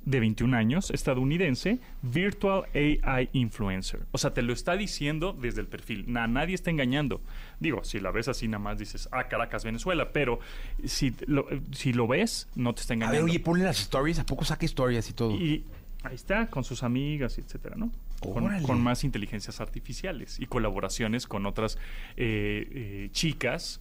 de 21 años, estadounidense, Virtual AI Influencer. O sea, te lo está diciendo desde el perfil. Na- nadie está engañando. Digo, si la ves así nada más dices, ah, Caracas, Venezuela, pero si lo, si lo ves, no te está A ver, engañando. oye, ponle las stories. ¿A poco saca stories y todo? y ahí está, con sus amigas, etcétera, ¿no? Con, más inteligencias artificiales y colaboraciones con otras eh, eh, chicas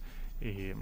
eh,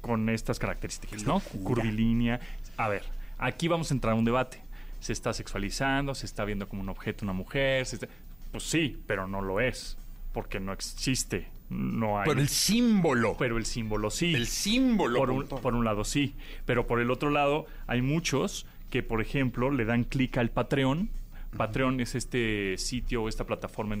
con estas características, ¿no? Curvilínea. A ver, aquí vamos a entrar a un debate. Se está sexualizando, se está viendo como un objeto una mujer. se está- Pues sí, pero no lo es, porque no existe. No hay. Pero el símbolo. pero el símbolo sí. el símbolo. Por un, por un lado sí, pero por el otro lado hay muchos que, por ejemplo, le dan clic al Patreon. Patreon es este sitio o esta plataforma en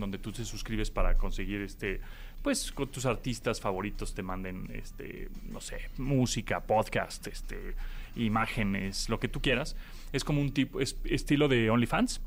donde tú te suscribes para conseguir este pues con tus artistas favoritos te manden este no sé música podcast este imágenes lo que tú quieras. Es como un tipo es estilo de OnlyFans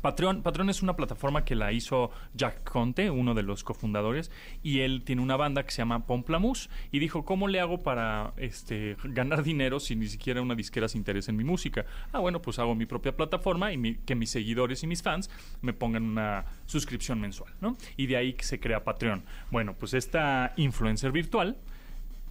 Patreon, es una plataforma que la hizo Jack Conte, uno de los cofundadores, y él tiene una banda que se llama Pomplamoose y dijo, ¿cómo le hago para este, ganar dinero si ni siquiera una disquera se interesa en mi música? Ah, bueno, pues hago mi propia plataforma y mi- que mis seguidores y mis fans me pongan una suscripción mensual, ¿no? Y de ahí que se crea Patreon. Bueno, pues esta influencer virtual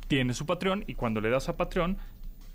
tiene su Patreon y cuando le das a Patreon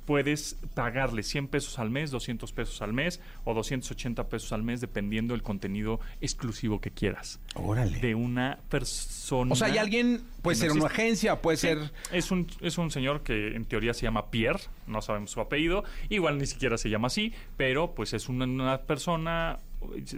puedes pagarle 100 pesos al mes, 200 pesos al mes o 280 pesos al mes dependiendo del contenido exclusivo que quieras. Órale. De una persona. o sea, hay alguien, puede ser no una agencia, puede Sí, ser. Es un, es un señor que en teoría se llama Pierre, no sabemos su apellido, igual ni siquiera se llama así, pero pues es una, una persona,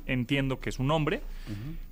entiendo que es un hombre,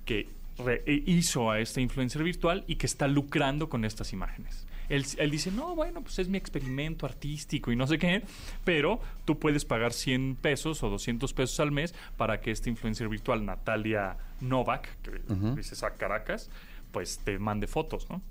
que re- hizo a este influencer virtual y que está lucrando con estas imágenes. Él, él dice, no, bueno, pues es mi experimento artístico y no sé qué, pero tú puedes pagar 100 pesos o 200 pesos al mes para que este influencer virtual, Natalia Novak, que dices a Caracas, pues te mande fotos, ¿no?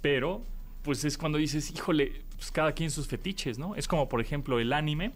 Pero, pues es cuando dices, híjole, pues cada quien sus fetiches, ¿no? Es como, por ejemplo, el anime.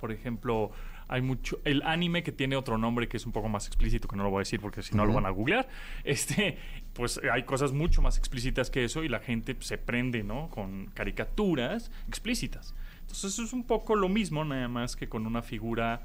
Por ejemplo, hay mucho. El anime que tiene otro nombre que es un poco más explícito, que no lo voy a decir porque si no lo van a googlear. Este, pues hay cosas mucho más explícitas que eso y la gente se prende, ¿no? Con caricaturas explícitas. Entonces, eso es un poco lo mismo, nada más que con una figura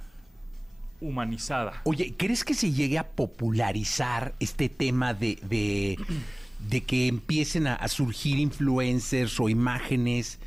humanizada. Oye, ¿crees que se llegue a popularizar este tema de, de, de que empiecen a, a surgir influencers o imágenes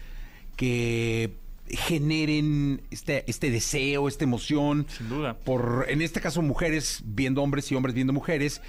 que generen este, este deseo, esta emoción? Sin duda. Por, en este caso, mujeres viendo hombres y hombres viendo mujeres.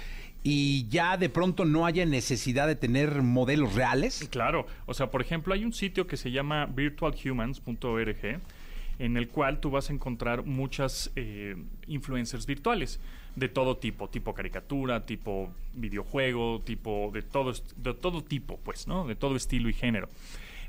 Y ya de pronto no haya necesidad de tener modelos reales. Claro, o sea, por ejemplo, hay un sitio que se llama virtualhumans.org en el cual tú vas a encontrar muchas eh, influencers virtuales de todo tipo, tipo caricatura, tipo videojuego, tipo de todo, de todo tipo, pues, ¿no? De todo estilo y género.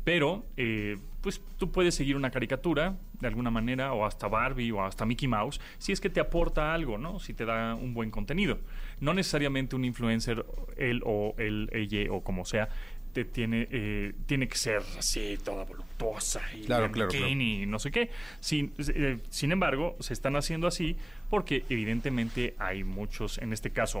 Pero, eh, pues tú puedes seguir una caricatura de alguna manera, o hasta Barbie, o hasta Mickey Mouse, si es que te aporta algo, ¿no? Si te da un buen contenido. No necesariamente un influencer, él o él, ella, o como sea, te tiene, eh, tiene que ser así, toda voluptuosa y Claro, claro, bikini y no sé qué. Sin, eh, sin embargo, se están haciendo así porque evidentemente hay muchos, en este caso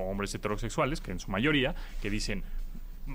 hombres heterosexuales, que en su mayoría, que dicen,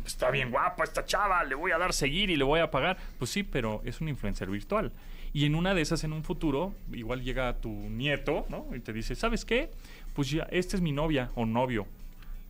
está bien guapa esta chava, le voy a dar seguir y le voy a pagar. Pues sí, pero es un influencer virtual. Y en una de esas, en un futuro, igual llega tu nieto, ¿no? Y te dice, ¿sabes qué? Pues ya, esta es mi novia o novio.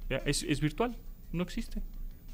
Es, es virtual, no existe.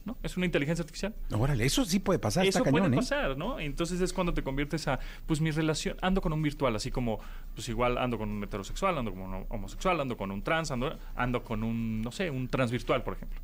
¿no? Es una inteligencia artificial. Órale, eso sí puede pasar, Eso está cañón, puede ¿eh? pasar, ¿no? Entonces es cuando te conviertes a, pues mi relación, ando con un virtual, así como, pues igual ando con un heterosexual, ando con un homosexual, ando con un trans, ando, ando con un, no sé, un transvirtual, por ejemplo.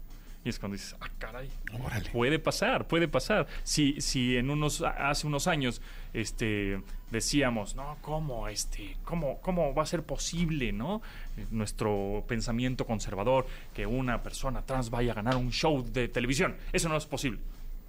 Y es cuando dices, ah, caray. Órale. Puede pasar, puede pasar. Si, si en unos, hace unos años, este, decíamos, no, ¿cómo, este, cómo, cómo va a ser posible, no? Eh, Nuestro pensamiento conservador, que una persona trans vaya a ganar un show de televisión. Eso no es posible.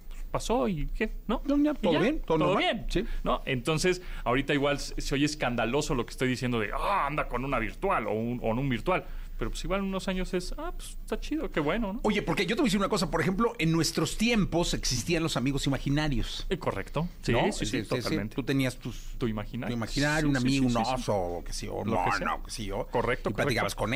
Pues pasó y qué, ¿no? No, ya, Y todo bien, todo normal. bien. Sí. ¿no? Entonces, ahorita igual se se oye escandaloso lo que estoy diciendo de, ah, anda con una virtual o un, o en un virtual. Pero pues igual en unos años es, ah, pues está chido, qué bueno, ¿no? Oye, porque yo te voy a decir una cosa, por ejemplo, en nuestros tiempos existían los amigos imaginarios. Eh, correcto. Sí, ¿no? sí, sí, totalmente. Tú tenías tus Tu imaginario. tu imaginario, un amigo, un oso, o qué sé yo, no, no, qué sé yo. Correcto, Y platicabas con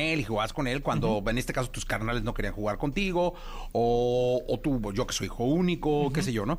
él y jugabas con él cuando, en este caso, tus carnales no querían jugar contigo, o, o tú, yo que soy hijo único, qué sé yo, ¿no?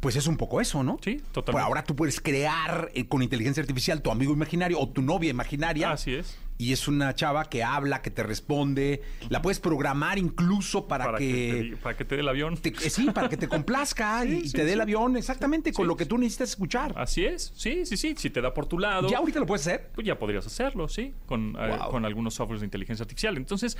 Pues es un poco eso, ¿no? Sí, totalmente. Pues ahora tú puedes crear eh, con inteligencia artificial tu amigo imaginario o tu novia imaginaria. Así es. Y es una chava que habla, que te responde. La puedes programar incluso para, Para que, que, te, para que te dé el avión. te- eh, sí, para que te complazca y, y sí, te dé el avión exactamente con lo que tú necesitas escuchar. Así es, sí, sí, sí. Si te da por tu lado. ¿Ya ahorita lo puedes hacer? pues ya podrías hacerlo, sí, con, eh, con algunos softwares de inteligencia artificial. Entonces,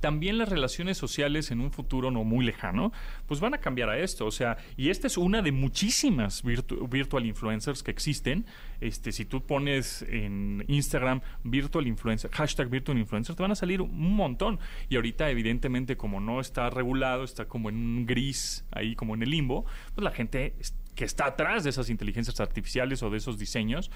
también las relaciones sociales en un futuro no muy lejano, pues van a cambiar a esto. O sea, y esta es una de muchísimas virtu- virtual influencers que existen. Este, si tú pones en Instagram virtual influencer, hashtag virtual influencer, te van a salir un montón. Y ahorita, evidentemente, como no está regulado, está como en un gris, ahí como en el limbo, pues la gente que está atrás de esas inteligencias artificiales o de esos diseños,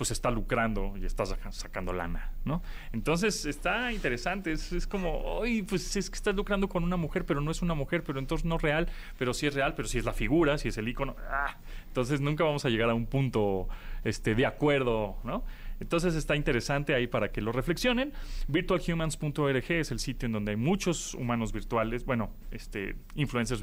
pues está lucrando y está saca- sacando lana, ¿no? Entonces está interesante, es, como, ay, pues es que estás lucrando con una mujer, pero no es una mujer, pero entonces no es real, pero sí es real, pero sí es la figura, sí es el icono, ah, entonces nunca vamos a llegar a un punto este, de acuerdo, ¿no? Entonces está interesante ahí para que lo reflexionen. Virtualhumans.org es el sitio en donde hay muchos humanos virtuales, bueno, este, influencers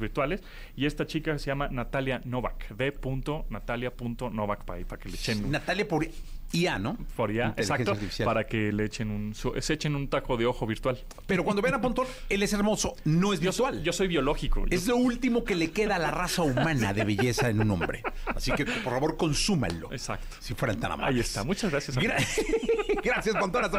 virtuales. Y esta chica se llama Natalia Novak, d.natalia.novak para, para que le echen Natalia por IA, ¿no? por Inteligencia exacto, artificial. para que le echen un, se echen un taco de ojo virtual. Pero cuando ven a Pontón, él es hermoso, no es Yo, soy- visual. yo soy biológico. yo- Es lo último que le queda a la raza humana de belleza en un hombre. Así que, por favor, consúmanlo. Exacto. Si fueran tan amables. Ahí está. Muchas gracias. Gra- Gracias, Pontón. Hasta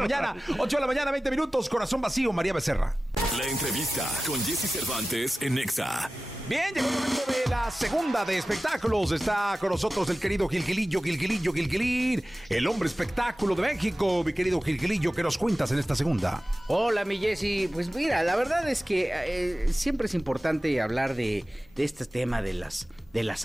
mañana. 8 de la mañana, 20 minutos. Corazón vacío, María Becerra. La entrevista con Jesse Cervantes en Nexa. Bien, llegó el momento de la segunda de espectáculos. Está con nosotros el querido Gilgilillo, Gilgilillo, Gilgilín, el hombre espectáculo de México. Mi querido Gilgilillo, ¿qué nos cuentas en esta segunda? Hola, mi Jessy. Pues mira, la verdad es que eh, siempre es importante hablar de, de este tema de las, de las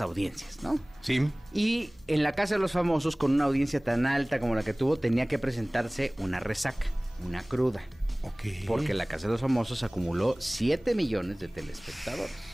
audiencias, ¿no? Sí. Y en la Casa de los Famosos, con una audiencia tan alta como la que tuvo, tenía que presentarse una resaca, una cruda. Ok. Porque la Casa de los Famosos acumuló 7 millones de telespectadores.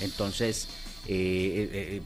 Entonces, eh, eh, eh,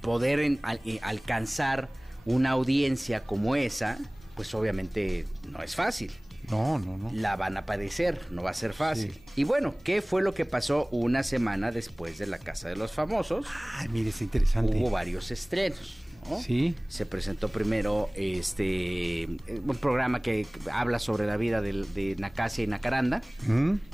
poder en- al- eh, alcanzar una audiencia como esa, pues obviamente no es fácil. No, no, no. La van a padecer, no va a ser fácil. Y bueno, ¿qué fue lo que pasó una semana después de la Casa de los Famosos? Ay, mire, está interesante. Hubo varios estrenos. ¿No? Sí. Se presentó primero este un programa que habla sobre la vida de, Nacasia y Nacaranda, ¿Mm?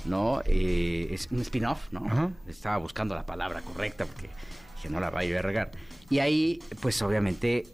¿no? Eh, es un spin-off, ¿no? Ajá. Estaba buscando la palabra correcta porque dije, no la vaya a regar. Y ahí, pues obviamente,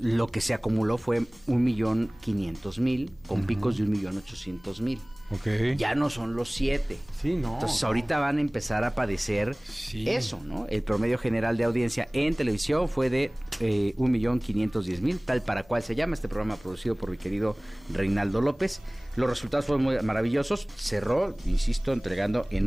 lo que se acumuló fue un millón quinientos mil, con picos de un millón ochocientos mil. Ok. Ya no son los siete. Sí, no. Entonces no. ahorita van a empezar a padecer Sí. eso, ¿no? El promedio general de audiencia en televisión fue de eh, 1.510.000, tal para cual se llama este programa producido por mi querido Reinaldo López. Los resultados fueron muy maravillosos. Cerró, insisto, entregando en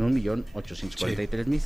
1.843.000.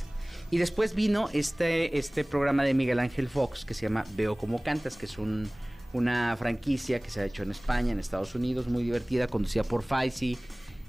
Y después vino este, este programa de Miguel Ángel Fox que se llama Veo como cantas, que es un, una franquicia que se ha hecho en España, en Estados Unidos, muy divertida, conducida por Faisy.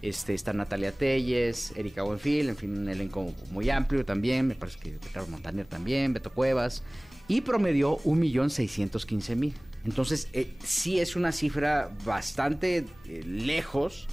Este, está Natalia Telles, Erika Buenfil, en fin, un elenco muy amplio también. Me parece que Ricardo Montaner también, Beto Cuevas. Y promedió 1.615.000. Entonces, eh, sí es una cifra bastante eh, lejos,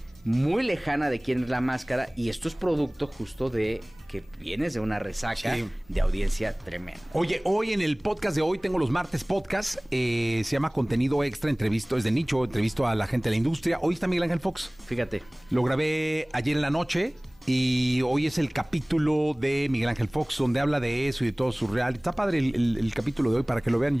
muy lejana de quién es la máscara. Y esto es producto justo de que vienes de una resaca Sí. de audiencia tremenda. Oye, hoy en el podcast de hoy tengo los martes podcast. eh, se llama Contenido Extra, entrevisto, es de nicho, entrevisto a la gente de la industria. Hoy está Miguel Ángel Fox. Fíjate, Lo grabé ayer en la noche Y hoy es el capítulo de Miguel Ángel Fox, donde habla de eso y de todo su real. Está padre el, el- el capítulo de hoy para que lo vean en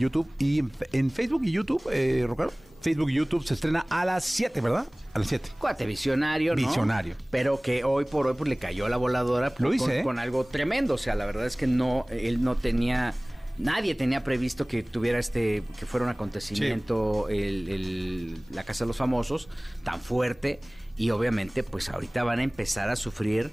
YouTube. Y en, en Facebook y YouTube, eh, Rocaro. Facebook y YouTube se estrena a las 7, ¿verdad? A las 7. Cuate visionario, ¿no? Visionario. Pero que hoy por hoy pues le cayó la voladora Lo con, dice, ¿eh? con algo tremendo. O sea, la verdad es que no, él no tenía, nadie tenía previsto que tuviera este, que fuera un acontecimiento el, el- la Casa de los Famosos tan fuerte. Y obviamente, pues ahorita van a empezar a sufrir,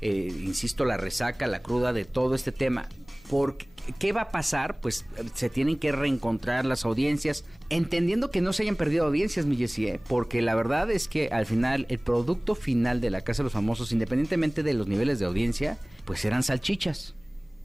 eh, insisto, la resaca, la cruda de todo este tema. Porque, ¿Qué va a pasar? Pues se tienen que reencontrar las audiencias, entendiendo que no se hayan perdido audiencias, mi ¿eh? porque la verdad es que al final el producto final de la Casa de los Famosos, independientemente de los niveles de audiencia, pues eran salchichas.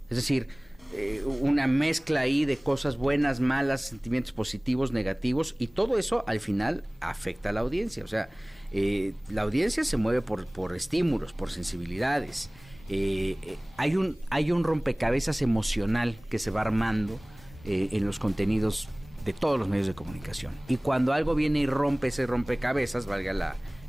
Es decir, eh, una mezcla ahí de cosas buenas, malas, sentimientos positivos, negativos, y todo eso al final afecta a la audiencia. O sea, eh, la audiencia se mueve por, por estímulos, por sensibilidades. Eh, eh, hay, un, hay un rompecabezas emocional que se va armando eh, en los contenidos de todos los medios de comunicación. Y cuando algo viene y rompe ese rompecabezas, valga la,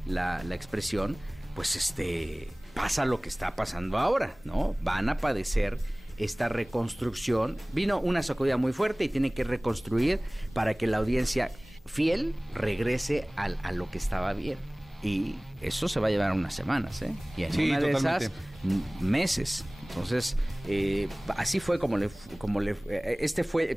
la, la expresión, pues este pasa lo que está pasando ahora, ¿no? Van a padecer esta reconstrucción. Vino una sacudida muy fuerte y tiene que reconstruir para que la audiencia fiel regrese a lo que estaba bien. Y eso se va a llevar unas semanas, ¿eh? Y en Sí, una de totalmente. esas, meses. Entonces, eh, así fue como le, como le, eh, este fue el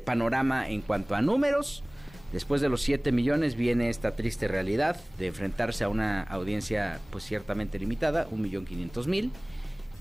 panorama en cuanto a números. Después de los 7 millones viene esta triste realidad de enfrentarse a una audiencia pues ciertamente limitada, 1.500.000,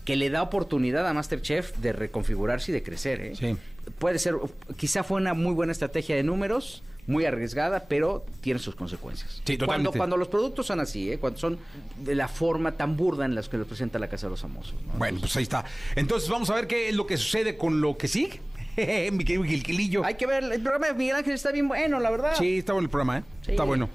que le da oportunidad a Masterchef de reconfigurarse y de crecer. ¿eh? Sí. Puede ser, quizá fue una muy buena estrategia de números, muy arriesgada, pero tiene sus consecuencias. Sí, cuando, totalmente. cuando los productos son así, ¿eh? cuando son de la forma tan burda en la que los presenta la Casa de los Famosos. ¿no? Bueno, pues ahí está. Entonces vamos a ver qué es lo que sucede con lo que sigue. Mi querido Gilquilillo. Hay que ver, el programa de Miguel Ángel está bien bueno, la verdad. Sí, está bueno el programa, ¿eh? Sí. Está bueno.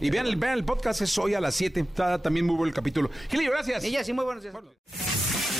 Y vean el, vean el podcast, es hoy a las 7. Está también muy bueno el capítulo. Gilillo, gracias. Y ya, sí, muy buenos días.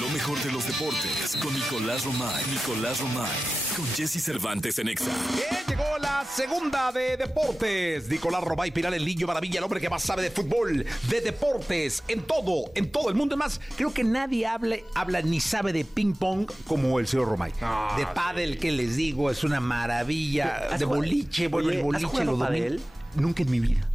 Lo mejor de los deportes con Nicolás Romay. Nicolás Romay. Con Jesse Cervantes en Exa. Bien, llegó la segunda de deportes. Nicolás Robay Pilar, el niño maravilla, el hombre que más sabe de fútbol, de deportes, en todo, en todo el mundo. Es más, creo que nadie habla, habla ni sabe de ping pong como el señor Romay. de pádel, que les digo, es una maravilla. ¿Has De boliche, bueno, el ¿has boliche lo pádel? Nunca en mi vida.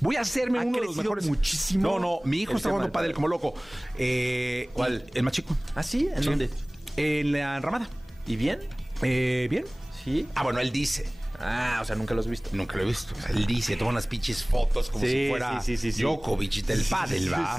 Voy a hacerme Ha uno de los mejores. muchísimo No, no, mi hijo el está jugando pádel. como loco. Eh, ¿Cuál? El más chico. ¿Ah, sí? ¿En Sí. dónde? En la ramada. ¿Y bien? Eh, ¿Bien? Sí. Ah, bueno, él dice. Ah, o sea, nunca lo has visto. Nunca lo he visto. O sea, él dice, toma unas pinches fotos como Sí, si fuera sí, sí. Djokovic del pádel, ¿va?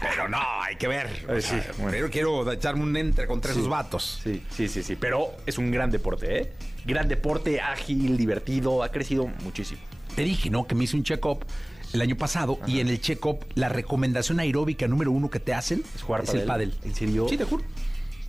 Pero no, hay que ver. O sea, sí, bueno. Primero quiero echarme un entre contra esos vatos. Sí, sí, sí, sí. Pero es un gran deporte, ¿eh? Gran deporte, ágil, divertido. Ha crecido muchísimo. Te dije, ¿no? Que me hice un check-up el año pasado y en el check-up la recomendación aeróbica número uno que te hacen Es jugar el pádel. ¿En serio? Sí, te juro.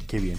Qué bien.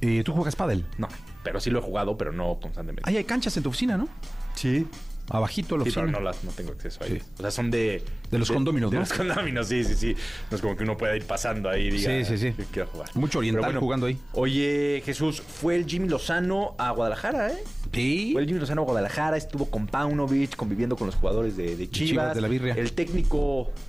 Eh, ¿Tú juegas pádel? No, pero sí lo he jugado, pero no constantemente. Ahí hay canchas en tu oficina, ¿no? sí. Abajito de la Sí, pero no, las, no tengo acceso a Sí. ellas. O sea, son de... De los condóminos, de ¿no? los condóminos, sí, sí, sí. No es como que uno pueda ir pasando ahí y diga... Sí, sí, sí. "Yo Quiero jugar. Mucho oriental Pero jugando ahí. Oye, Jesús, fue el Jimmy Lozano a Guadalajara, ¿eh? Sí. Fue el Jimmy Lozano a Guadalajara, estuvo con Paunovic, conviviendo con los jugadores de, de Chivas. Chivas, de la birria. El técnico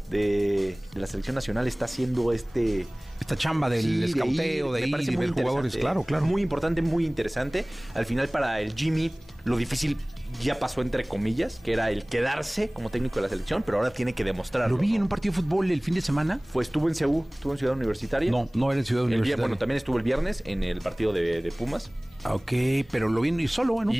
de, de la selección nacional está haciendo este... Esta chamba del Sí, escauteo, de, ir y muy ver jugadores. Claro, claro. Muy importante, muy interesante. Al final, para el Jimmy, lo difícil ya pasó entre comillas, que era el quedarse como técnico de la selección, pero ahora tiene que demostrarlo. Lo vi ¿no? en un partido de fútbol el fin de semana. Fue, estuvo en CEU, estuvo en Ciudad Universitaria. No, no era en Ciudad El Universitaria. bueno, también estuvo el viernes en el partido de, de Pumas. Ah, Ok, pero lo vi y solo en un Y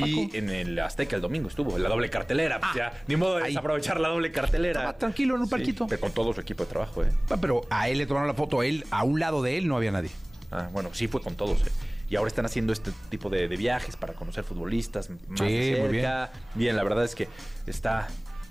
Paco. en el Azteca el domingo estuvo, en la doble cartelera. Ah, ya, ni modo de ahí. desaprovechar la doble cartelera. Estaba tranquilo en un Sí, parquito. pero con todo su equipo de trabajo, ¿eh? Ah, Pero a él le tomaron la foto, a él, a un lado de él no había nadie. Ah, bueno, sí fue con todos, ¿eh? Y ahora están haciendo este tipo de, de viajes para conocer futbolistas más Sí, de muy cerca. bien. la verdad es que está,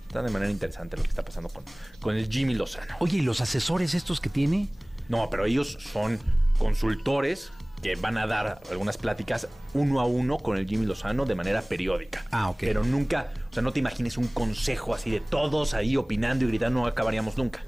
está de manera interesante lo que está pasando con, con el Jimmy Lozano. Oye, ¿y los asesores estos que tiene? No, pero ellos son consultores que van a dar algunas pláticas uno a uno con el Jimmy Lozano de manera periódica. Ah, ok. Pero nunca, o sea, no te imagines un consejo así de todos ahí opinando y gritando, no acabaríamos nunca.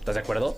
¿Estás de acuerdo?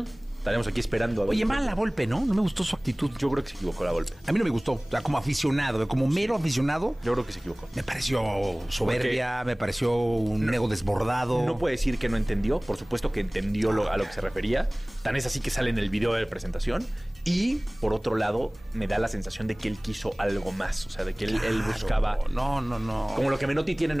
Estaremos aquí esperando a. Oye, mal la Volpe, ¿no? No me gustó su actitud. Yo creo que se equivocó la golpe. A mí no me gustó. O sea, como aficionado, como mero aficionado, Yo creo que se equivocó. me pareció soberbia, me pareció un ego desbordado. No puede decir que no entendió, por supuesto que entendió lo- a lo que se refería. Tan es así que sale en el video de la presentación. Y por otro lado, me da la sensación de que él quiso algo más. O sea, de que él, él buscaba. No, no, no. Como lo que Menotti tiene en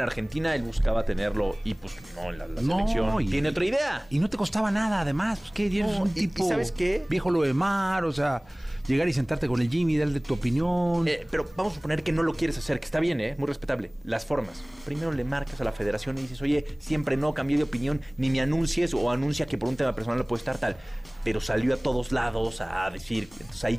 Argentina, él buscaba tenerlo y pues no, la, la No, selección y- tiene otra idea. Y no te costaba nada, además. Pues, ¿qué? Eres No, un y- y tipo. ¿sabes qué? Viejo lo de mar, o sea, llegar y sentarte con el Jimmy, darle tu opinión. Eh, pero vamos a suponer que no lo quieres hacer, que está bien, ¿eh? Muy respetable. Las formas. Primero le marcas a la federación y dices, oye, siempre no, cambié de opinión, ni me anuncies o anuncia que por un tema personal no puede estar tal. Pero salió a todos lados a decir. Entonces ahí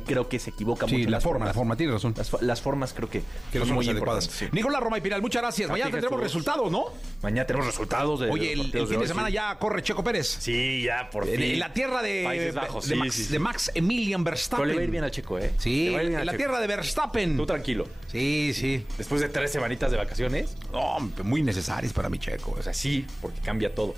creo que se equivoca sí, mucho. en la las forma, la formas. forma, tienes razón. Las, fo- las formas creo que, que son muy adecuadas. sí. Nicolás Roma y Pinal, muchas gracias. Mañana tendremos tú. resultados, ¿no? Mañana tenemos resultados de Oye, el, el fin de hoy, semana sí. ya corre Checo Pérez. Sí, ya, por En, fin. en la tierra de, Países Bajos, de, sí, Max, sí, sí. de Max Emilian Verstappen. Bien al Checo, ¿eh? Sí, en la Checo. tierra de Verstappen. Tú tranquilo. Sí, sí. Después de tres semanitas de vacaciones, No, muy necesarias para mi Checo. o sea, sí, porque cambia todo.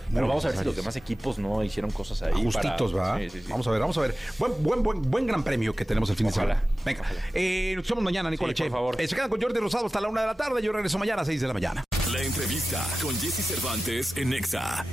Pero vamos a ver si los demás equipos no hicieron cosas ahí. Justitos, para- ¿va? Sí, sí, sí. Vamos a ver, vamos a ver. Buen, buen, buen, buen gran premio que tenemos el fin Ojalá. de semana. Venga. Eh, nos vemos mañana, Che. por favor. Eh, se quedan con Jordi Rosado hasta la una de la tarde. Yo regreso mañana a 6 de la mañana. Entrevista con Jesse Cervantes en Nexa.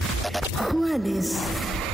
Juanes.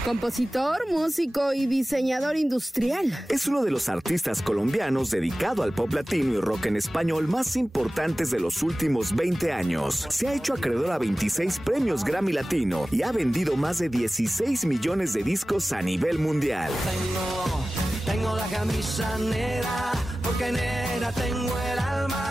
Compositor, músico y diseñador industrial. Es uno de los artistas colombianos dedicado al pop latino y rock en español más importantes de los últimos 20 años. Se ha hecho acreedor a 26 premios Grammy Latino y ha vendido más de 16 millones de discos a nivel mundial. Tengo, tengo la camisa negra, porque negra tengo el alma.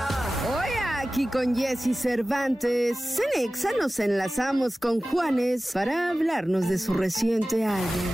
Aquí con Jesse Cervantes, en Exa nos enlazamos con Juanes para hablarnos de su reciente álbum.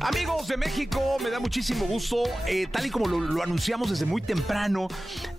Amigos de México, me da muchísimo gusto, eh, tal y como lo, lo anunciamos desde muy temprano,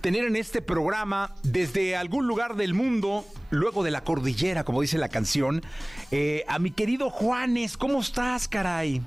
tener en este programa, desde algún lugar del mundo, luego de la cordillera, como dice la canción, eh, a mi querido Juanes. ¿Cómo estás, caray?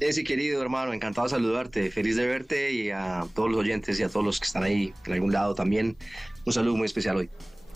Jessy, querido hermano, encantado de saludarte, feliz de verte y a todos los oyentes y a todos los que están ahí en algún lado también. Un saludo muy especial hoy.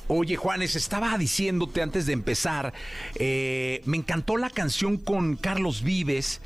Oye, Juanes, estaba diciéndote antes de empezar, eh, me encantó la canción con Carlos Vives,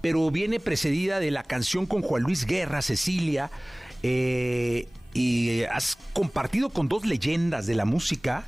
pero viene precedida de la canción con Juan Luis Guerra, Cecilia, eh, y has compartido con dos leyendas de la música,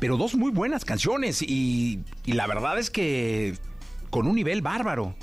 pero dos muy buenas canciones, y la verdad es que con un nivel bárbaro.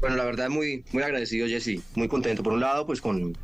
Bueno, la verdad muy, muy agradecido, Jesse, muy contento. Por un lado, pues con,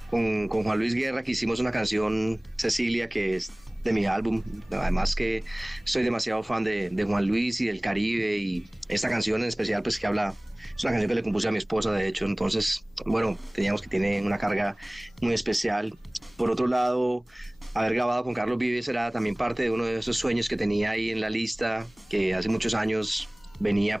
con, con Juan Luis Guerra, que hicimos una canción, Cecilia, que es de mi álbum. Además que soy demasiado fan de, de Juan Luis y del Caribe y esta canción en especial, pues que habla, es una canción que le compuse a mi esposa, de hecho. Entonces, bueno, teníamos que tiene una carga muy especial. Por otro lado, haber grabado con Carlos Vives era también parte de uno de esos sueños que tenía ahí en la lista, que hace muchos años venía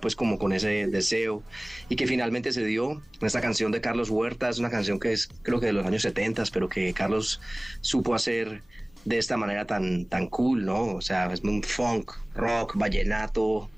pues como con ese deseo y que finalmente se dio esta canción de Carlos Huerta, es una canción que es creo que de los años 70, pero que Carlos supo hacer de esta manera tan, tan cool, ¿no? O sea, es un funk, rock, vallenato.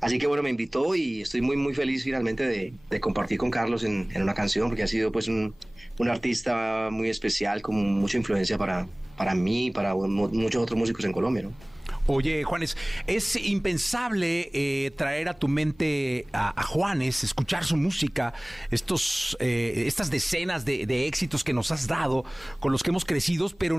Así que bueno, me invitó y estoy muy, muy feliz finalmente de, de compartir con Carlos en, en, una canción, porque ha sido pues un, un, artista muy especial, con mucha influencia para, para mí para muchos otros músicos en Colombia, ¿no? Oye, Juanes, es impensable eh, traer a tu mente a, Juanes, escuchar su música, estos, eh, estas decenas de, de, éxitos que nos has dado, con los que hemos crecido, pero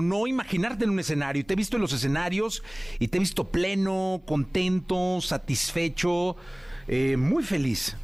no imaginarte en un escenario. Te he visto en los escenarios y te he visto pleno, contento, satisfecho, eh, muy feliz.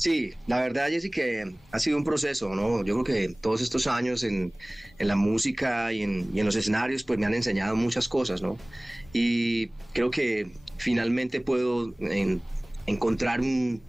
Sí, la verdad, Jessy, que ha sido un proceso, ¿no? Yo creo que todos estos años en, en la música y en, en, los escenarios, pues me han enseñado muchas cosas, ¿no? Y creo que finalmente puedo en, encontrar un,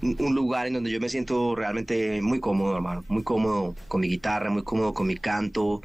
un, lugar en donde yo me siento realmente muy cómodo, hermano, muy cómodo con mi guitarra, muy cómodo con mi canto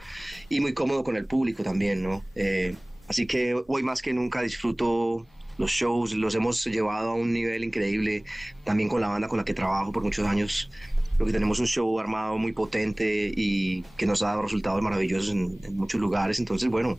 y muy cómodo con el público también, ¿no? Eh, así que hoy más que nunca disfruto los shows, los hemos llevado a un nivel increíble, también con la banda con la que trabajo por muchos años. Creo que tenemos un show armado muy potente y que nos ha dado resultados maravillosos en, muchos lugares. Entonces, bueno,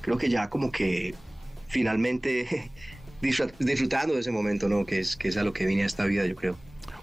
creo que ya como que finalmente disfrutando de ese momento, ¿no? Que es, que es a lo que vine a esta vida, yo creo.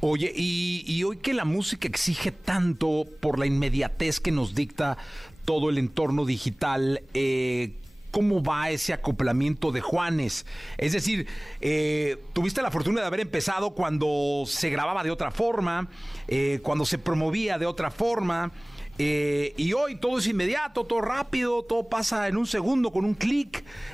Oye, y, y, hoy que la música exige tanto por la inmediatez que nos dicta todo el entorno digital, eh, cómo va ese acoplamiento de Juanes. Es decir, eh, tuviste la fortuna de haber empezado cuando se grababa de otra forma, eh, cuando se promovía de otra forma. eh, y hoy todo es inmediato, todo rápido, todo pasa en un segundo con un clic.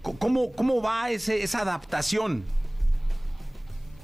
¿cómo, ¿Cómo va ese, esa adaptación?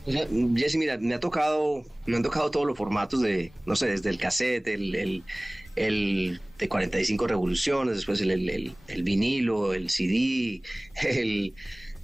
Jesse, mira, me ha tocado, me han tocado todos los formatos de, no sé, desde el cassette, el, el de 45 revoluciones, después el, el, vinilo, el CD, el,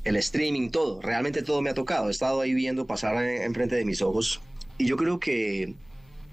el streaming, todo. Realmente todo me ha tocado. He estado ahí viendo pasar en- enfrente de mis ojos. Y yo creo que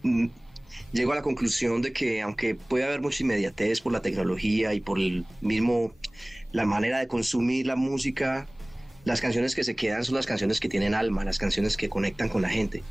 mm, llego a la conclusión de que aunque puede haber mucha inmediatez por la tecnología y por el mismo, la manera de consumir la música, las canciones que se quedan son las canciones que tienen alma, las canciones que conectan con la gente.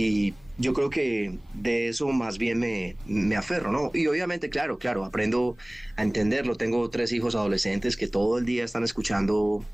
Y yo creo que de eso más bien me, me aferro, ¿no? Y obviamente, claro, claro, aprendo a entenderlo. Tengo tres hijos adolescentes que todo el día están escuchando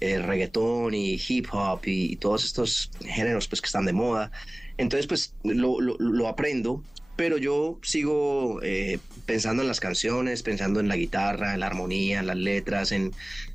eh, reggaetón y hip hop y, todos estos géneros pues que están de moda. Entonces, pues lo, lo- lo aprendo, pero yo sigo eh, pensando en las canciones, pensando en la guitarra, en la armonía, en las letras, en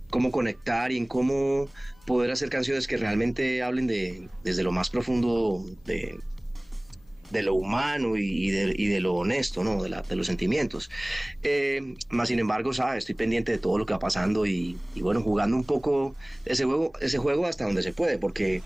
cómo conectar y en cómo poder hacer canciones que realmente hablen de desde lo más profundo de, de lo humano y, de, y de lo honesto, ¿no? De, la- de los sentimientos. Eh, más sin embargo, ¿sabes? Estoy pendiente de todo lo que va pasando y, y bueno, jugando un poco ese juego, ese juego hasta donde se puede, porque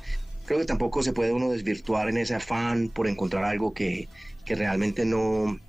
creo que tampoco se puede uno desvirtuar en ese afán por encontrar algo que, que realmente no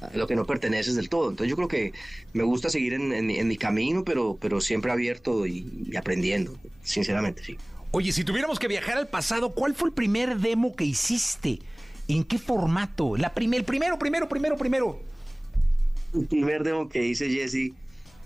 a lo que no perteneces del todo. Entonces yo creo que me gusta seguir en, en mi- en mi camino, pero, pero siempre abierto y, y aprendiendo, sinceramente, sí. Oye, si tuviéramos que viajar al pasado, ¿cuál fue el primer demo que hiciste? ¿En qué formato? La prim- el primero, primero, primero, primero. El primer demo que hice, Jesse,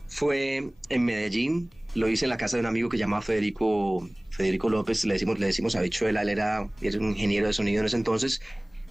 fue en Medellín. Lo hice en la casa de un amigo que se llama Federico, Federico López, le decimos, le decimos Habichuela, él era, era un ingeniero de sonido en ese entonces.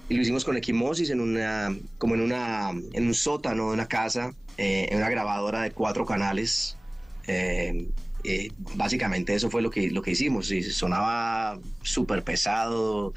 Y lo hicimos con Equimosis en una, como en una, en un sótano de una casa, eh, en una grabadora de cuatro canales. Eh, eh, básicamente eso fue lo que, lo que hicimos. Y sonaba súper pesado,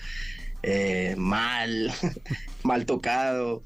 eh, mal, mal tocado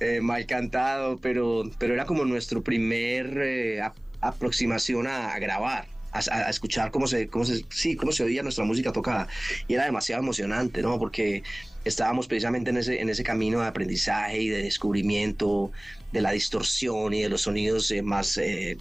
eh, mal cantado, pero, pero era como nuestro primer eh, ap- aproximación a, a grabar, a, a escuchar cómo se, cómo se, sí, cómo se oía nuestra música tocada. Y era demasiado emocionante, ¿no? Porque estábamos precisamente en ese, en ese camino de aprendizaje y de descubrimiento de la distorsión y de los sonidos eh, más, eh,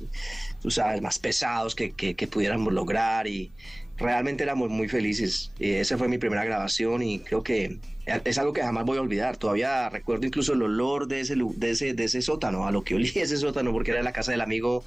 tú sabes, más pesados que, que, que pudiéramos lograr y realmente éramos muy felices. Y esa fue mi primera grabación y creo que es algo que jamás voy a olvidar. Todavía recuerdo incluso el olor de ese, de ese, de ese sótano, a lo que olía ese sótano, porque era la casa del amigo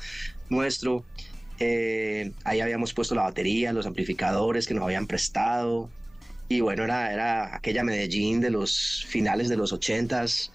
nuestro. Eh, ahí habíamos puesto la batería, los amplificadores que nos habían prestado. Y bueno, era, era aquella Medellín de los finales de los ochentas,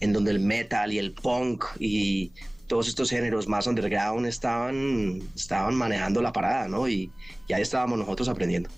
en donde el metal y el punk y todos estos géneros más underground estaban, estaban manejando la parada, ¿no? Y, y ahí estábamos nosotros aprendiendo.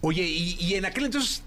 Oye, y, y en aquel entonces,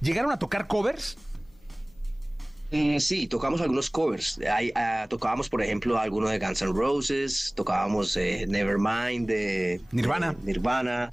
¿llegaron a tocar covers? Mm, sí, tocamos algunos covers. Ahí, ah, tocábamos, por ejemplo, alguno de Guns N' Roses, tocábamos eh, Nevermind de Nirvana. de Nirvana,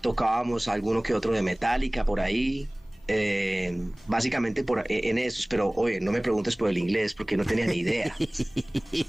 tocábamos alguno que otro de Metallica por ahí. eh, básicamente por, eh, en esos, pero oye, no me preguntes por el inglés porque no tenía ni idea.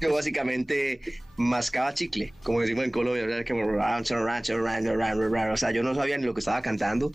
Yo básicamente mascaba chicle, como decimos en Colombia, o sea, yo no sabía ni lo que estaba cantando,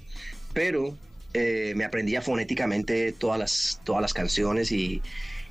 pero eh, me aprendía fonéticamente todas las, todas las canciones y,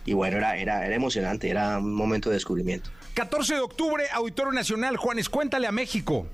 y bueno, era, era, era emocionante, era un momento de descubrimiento. 14 de octubre, Auditorio Nacional. Juanes, cuéntale a México.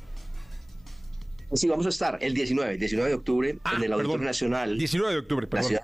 Sí, vamos a estar el 19, el 19 de octubre Ah, en el Auditorio perdón. Nacional. 19 de octubre, la perdón. ciudad.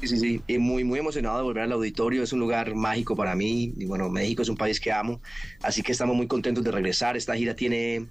Sí, sí, sí. Y muy, muy emocionado de volver al auditorio. Es un lugar mágico para mí. Y bueno, México es un país que amo. Así que estamos muy contentos de regresar. Esta gira tiene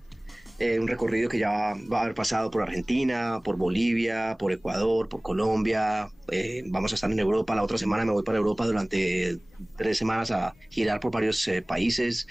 eh, un recorrido que ya va, a haber pasado por Argentina, por Bolivia, por Ecuador, por Colombia. Eh, vamos a estar en Europa. La otra semana me voy para Europa durante tres semanas a girar por varios eh, países.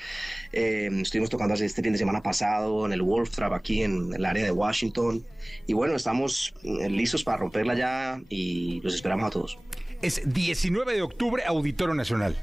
Estuvimos tocando hace este fin de semana pasado en el Wolf Trap aquí en el área de Washington. Y bueno, estamos listos para romperla ya y los esperamos a todos. Es 19 de octubre, Auditorio Nacional.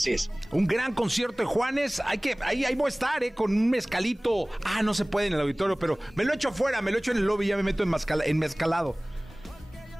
Así es. Un gran concierto de Juanes. Hay que, ahí, ahí voy a estar, ¿eh? Con un mezcalito. Ah, no se puede en el auditorio, pero me lo echo afuera, me lo echo en el lobby y ya me meto en mezcalado.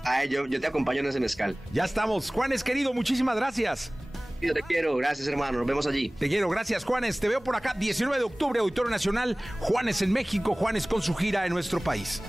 Ay, yo, yo te acompaño en ese mezcal. Ya estamos. Juanes, querido, muchísimas gracias. Yo te quiero, gracias hermano, nos vemos allí. Te quiero, gracias Juanes. Te veo por acá, 19 de octubre, Auditorio Nacional. Juanes en México, Juanes con su gira en nuestro país.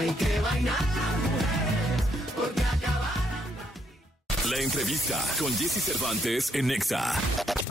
Hay que bailar La entrevista con Jesse Cervantes en Nexa.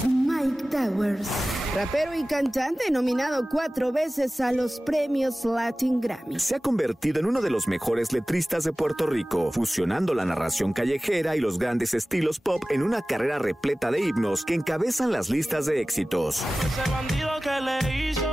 Mike Towers, rapero y cantante nominado cuatro veces a los premios Latin Grammy. Se ha convertido en uno de los mejores letristas de Puerto Rico, fusionando la narración callejera y los grandes estilos pop en una carrera repleta de himnos que encabezan las listas de éxitos. Ese bandido que le hizo,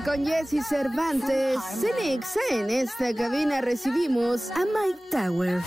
aquí con Jesse Cervantes, Cenex, en esta cabina recibimos a Mike Towers.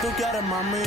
Tú quieres mami,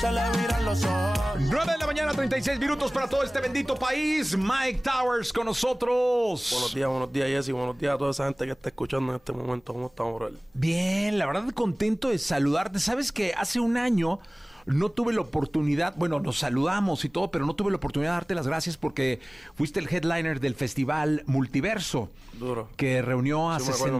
se le viran los ojos. 9 de la mañana, 36 minutos para todo este bendito país. Mike Towers con nosotros. Buenos días, buenos días, Jesse. Buenos días a toda esa gente que está escuchando en este momento. ¿Cómo estamos, bro? Bien, la verdad contento de saludarte. Sabes que hace un año no tuve la oportunidad, bueno, nos saludamos y todo, pero no tuve la oportunidad de darte las gracias porque fuiste el headliner del festival Multiverso, Duro. que reunió a Sí, me acuerdo, me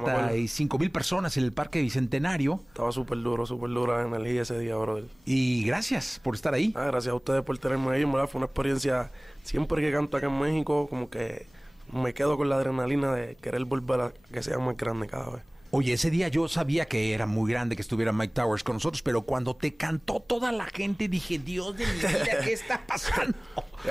acuerdo. 65 mil personas en el Parque Bicentenario. Estaba súper duro, súper dura la energía ese día, brother. Y gracias por estar ahí. Ah, gracias a ustedes por tenerme ahí, ¿verdad? Fue una experiencia. Siempre que canto acá en México, como que me quedo con la adrenalina de querer volver a que sea más grande cada vez. Oye, ese día yo sabía que era muy grande que estuviera Mike Towers con nosotros, pero cuando te cantó toda la gente dije, Dios de mi vida, ¿qué está pasando? Es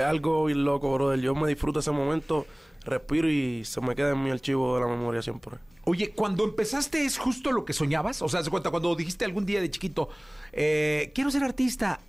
algo loco, brother. Yo me disfruto ese momento, respiro y se me queda en mi archivo de la memoria siempre. Oye, cuando empezaste es justo lo que soñabas. O sea, ¿se cuenta? Cuando dijiste algún día de chiquito, eh, quiero ser artista,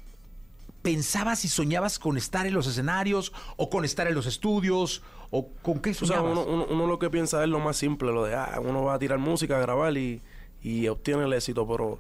¿pensabas y soñabas con estar en los escenarios o con estar en los estudios o con qué O sea, soñabas? uno, uno, uno lo que piensa es lo más simple, lo de, ah, uno va a tirar música, a grabar y, y obtiene el éxito, pero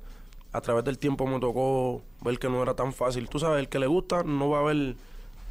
a través del tiempo me tocó ver que no era tan fácil. Tú sabes, el que le gusta no va a ver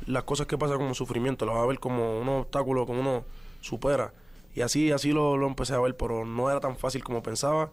las cosas que pasan como sufrimiento, las va a ver como un obstáculo que uno supera. Y así, así lo, lo empecé a ver, pero no era tan fácil como pensaba.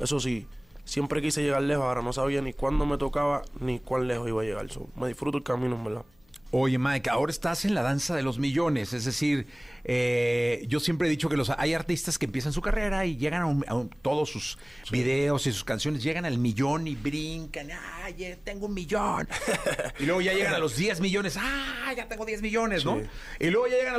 Eso sí, siempre quise llegar lejos, ahora no sabía ni cuándo me tocaba ni cuán lejos iba a llegar. So, me disfruto el camino, en verdad. Oye, Mike, ahora estás en la danza de los millones. Es decir, eh, yo siempre he dicho que los hay artistas que empiezan su carrera y llegan a, un- a un- todos sus videos y sus canciones, llegan al millón y brincan. ¡Ay, ya tengo un millón! y luego ya llegan a los 10 millones. ¡Ah, ya tengo 10 millones, ¿no? Sí. Y luego ya llegan a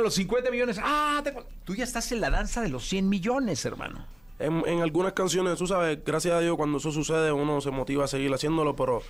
los 50 millones. ¡Ah, tengo... Tú ya estás en la danza de los 100 millones, hermano. En, en algunas canciones, tú sabes, gracias a Dios, cuando eso sucede, uno se motiva a seguir haciéndolo, pero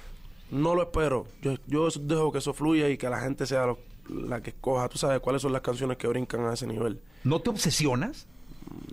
no lo espero. Yo, yo dejo que eso fluya y que la gente sea lo- la que escoja. Tú sabes cuáles son las canciones que brincan a ese nivel. ¿No te obsesionas?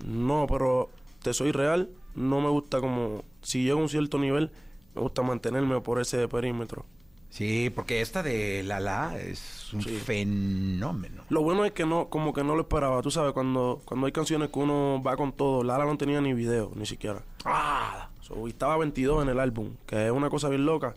No, pero te soy real. No me gusta como. Si llego a un cierto nivel, me gusta mantenerme por ese perímetro. Sí, porque esta de La La es un fenómeno. Lo bueno es que no, como que no lo esperaba. Tú sabes, cuando, cuando hay canciones que uno va con todo, Lala no tenía ni video, ni siquiera. ¡Ah! So, y estaba 22 en el álbum, que es una cosa bien loca.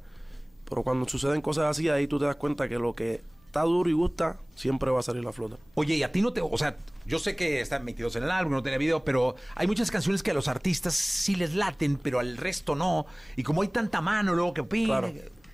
Pero cuando suceden cosas así, ahí tú te das cuenta que lo que está duro y gusta, siempre va a salir a flota. Oye, y a ti no te. O sea, yo sé que están 22 en el álbum, no tiene video, pero hay muchas canciones que a los artistas sí les laten, pero al resto no. Y como hay tanta mano, luego que opina. Claro.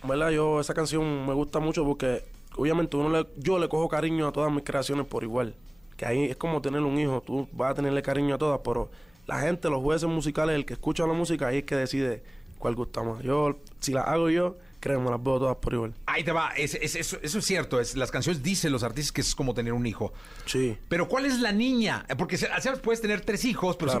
¿Verdad? Yo, esa canción me gusta mucho porque, obviamente, uno le- yo le cojo cariño a todas mis creaciones por igual. Que ahí es como tener un hijo, tú vas a tenerle cariño a todas, pero la gente, los jueces musicales, el que escucha la música, ahí es que decide cuál gusta más. Yo, si las hago yo, créeme, las veo todas por igual. Ahí te va, es- es- eso, eso es cierto. Es, las canciones dicen los artistas que es como tener un hijo. Sí. Pero ¿cuál es la niña? Eh, Porque sabes, puedes tener tres hijos, pero Claro.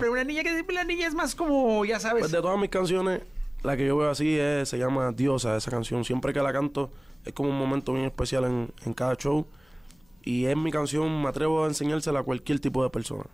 siempre hay una niña que la niña es más como, ya sabes. Pues de todas mis canciones, la que yo veo así es, se llama Diosa, esa canción. Siempre que la canto, es como un momento bien especial en, en cada show. Y es mi canción, me atrevo a enseñársela a cualquier tipo de persona.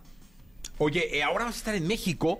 Oye, eh, ahora vas a estar en México.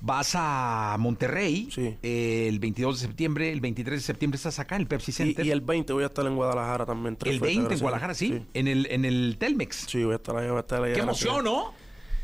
Vas a Monterrey Sí. eh, el 22 de septiembre, el 23 de septiembre estás acá en el Pepsi Center. y el 20 voy a estar en Guadalajara también. el fechas, 20 en. Guadalajara, sí, En, el, en el Telmex. Sí, voy a estar ahí, voy a estar ahí. ¡Qué emoción, ¿no?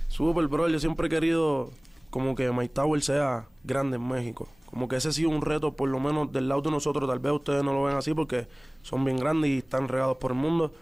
Súper, bro. Yo siempre he querido como que My Tower sea grande en México. Como que ese ha sido un reto, por lo menos del lado de nosotros. Tal vez ustedes no lo ven así porque son bien grandes y están regados por el mundo.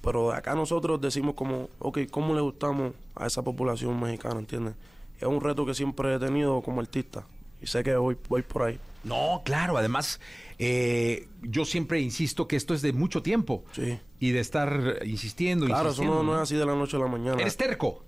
Pero de acá nosotros decimos como, ok, ¿cómo le gustamos a esa población mexicana, entiendes? Es un reto que siempre he tenido como artista. y sé que voy, voy por ahí. No, claro, además, eh, yo siempre insisto que esto es de mucho tiempo. Sí. Y de estar insistiendo, Claro, eso no es así de la noche a la mañana. Eres terco.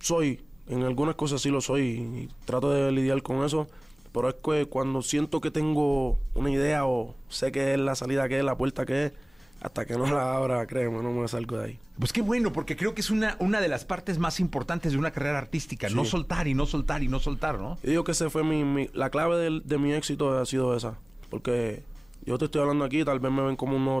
soy, en algunas cosas sí lo soy y trato de lidiar con eso, pero es que cuando siento que tengo una idea o sé que es la salida que es, la puerta que es, hasta que no la abra, créeme, no me salgo de ahí. Pues qué bueno, porque creo que es una, una de las partes más importantes de una carrera artística. No soltar y no soltar y no soltar, ¿no? Yo digo que ese fue mi, mi- la clave de, mi éxito ha sido esa, porque yo te estoy hablando aquí, tal vez me ven como un nuevo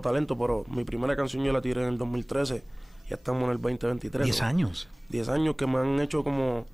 talento, pero mi primera canción yo la tiré en el 2013, ya estamos en el 2023. Diez ¿no? años. 10 años que me han hecho como,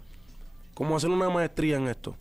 como hacer una maestría en esto.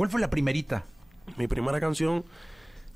¿Cuál fue la primerita? Mi primera canción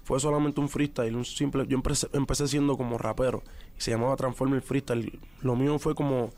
fue solamente un freestyle, un simple. Yo empecé, siendo como rapero y se llamaba Transformer Freestyle. Lo mío fue como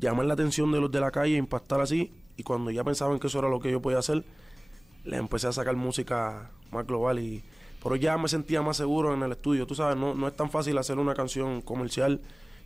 llamar la atención de los de la calle, impactar así. Y cuando ya pensaban que eso era lo que yo podía hacer, le empecé a sacar música más global. y Pero ya me sentía más seguro en el estudio. Tú sabes, no, no es tan fácil hacer una canción comercial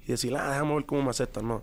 y decir, ah, déjame ver cómo me aceptan. No.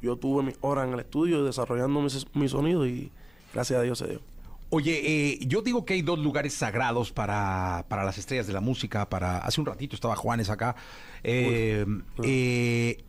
Yo tuve mis horas en el estudio desarrollando mi, mi sonido y gracias a Dios se dio. Oye, eh, yo digo que hay dos lugares sagrados para, para las estrellas de la música. Para hace un ratito estaba Juanes acá. Eh, eh,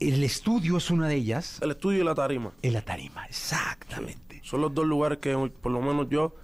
el estudio es una de ellas. El estudio y la tarima. En la tarima, exactamente. Son los dos lugares que por lo menos yo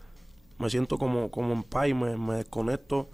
me siento como, como en paz y me, me desconecto.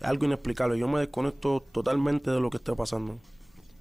Es algo inexplicable. Yo me desconecto totalmente de lo que esté pasando.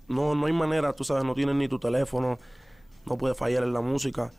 No, no hay manera, tú sabes, no tienes ni tu teléfono, no puedes fallar en la música.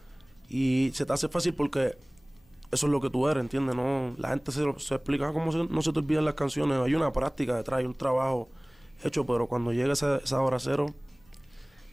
Y se te hace fácil porque eso es lo que tú eres, ¿entiendes? No, la gente se, se explica "Ah, cómo se- no se te olvidan las canciones. Hay una práctica detrás, hay un trabajo hecho, pero cuando llega esa, esa hora cero,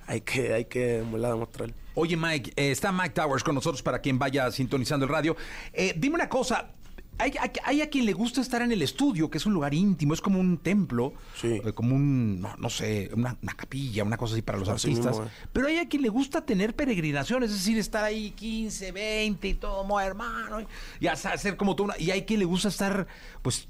hay que, hay que verdad, demostrar. Oye, Mike, eh, está Mike Towers con nosotros para quien vaya sintonizando el radio. Eh, dime una cosa. Hay, hay- hay a quien le gusta estar en el estudio, que es un lugar íntimo, es como un templo, eh, como un, no, no sé, una, una capilla, una cosa así para los Así artistas. mismo es. Pero hay a quien le gusta tener peregrinaciones, es decir, estar ahí 15, 20 y todo, mo, hermano, y- hacer como todo una... Y hay quien le gusta estar, pues,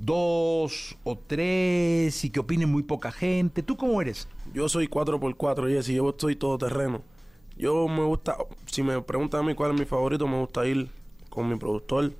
dos o tres y que opine muy poca gente. ¿Tú cómo eres? Yo soy 4x4, Jesse, yo estoy todo terreno. Yo me gusta, si me preguntan a mí cuál es mi favorito, me gusta ir con mi productor,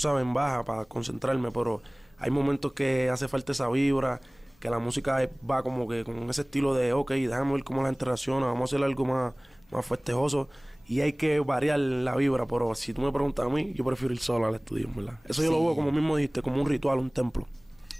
tú sabes, en baja para concentrarme, pero hay momentos que hace falta esa vibra, que la música va como que con ese estilo de, ok, déjame ver cómo la gente reacciona, vamos a hacer algo más, más festejoso. Y hay que variar la vibra, pero si tú me preguntas a mí, yo prefiero ir solo al estudio, ¿verdad? Eso yo lo Sí. veo como mismo dijiste, como un ritual, un templo.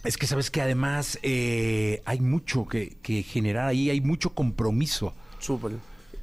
Es que sabes que además eh, hay mucho que, que generar ahí, hay mucho compromiso. Súper.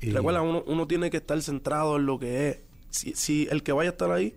Eh, Recuerda, uno, uno tiene que estar centrado en lo que es. Si, si el que vaya a estar ahí,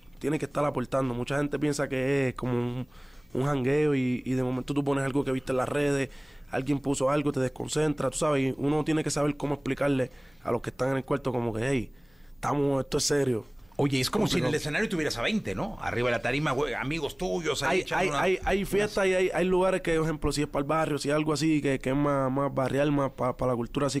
tiene que estar aportando. Mucha gente piensa que es como un, un jangueo y, y de momento tú pones algo que viste en las redes, alguien puso algo, te desconcentra, tú sabes, y uno tiene que saber cómo explicarle a los que están en el cuarto como que, hey, estamos, esto es serio. Oye, es como si en el escenario tuvieras a 20, ¿no? Arriba de la tarima, güey, amigos tuyos. ahí hay, hay, una- hay, hay fiestas y hay, hay lugares que, por ejemplo, si es para el barrio, si es algo así, que, que es más, más barrial, más para la cultura así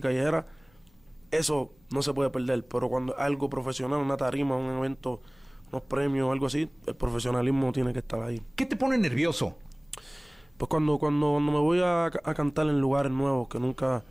callejera, eso no se puede perder. Pero cuando algo profesional, una tarima, un evento, unos premios, algo así, el profesionalismo tiene que estar ahí. ¿Qué te pone nervioso? Pues cuando, cuando, cuando me voy a, a cantar en lugares nuevos que nunca,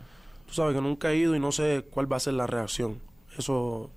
tú sabes que nunca he ido y no sé cuál va a ser la reacción. Eso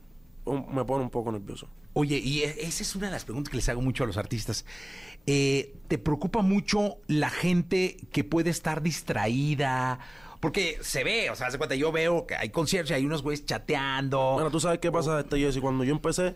um, me pone un poco nervioso. Oye, y e- esa es una de las preguntas que les hago mucho a los artistas. Eh, ¿Te preocupa mucho la gente que puede estar distraída? Porque se ve, o sea, hace cuenta, yo veo que hay conciertos y hay unos güeyes chateando. Bueno, tú sabes qué pasa, este Jesse. Cuando yo empecé,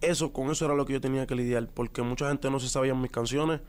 eso, con eso era lo que yo tenía que lidiar. Porque mucha gente no se sabía mis canciones.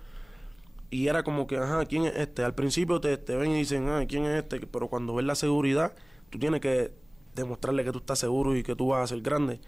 Y era como que, ajá, ¿quién es este? Al principio te, te ven y dicen, ah, ¿quién es este? Pero cuando ves la seguridad, tú tienes que demostrarle que tú estás seguro y que tú vas a ser grande.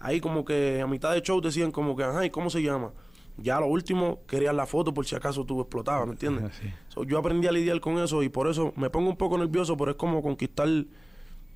Ahí como que a mitad de show decían como que, ajá, ¿y cómo se llama? Ya a lo último querían la foto por si acaso tú explotaba, ¿me entiendes? So, yo aprendí a lidiar con eso y por eso me pongo un poco nervioso, pero es como conquistar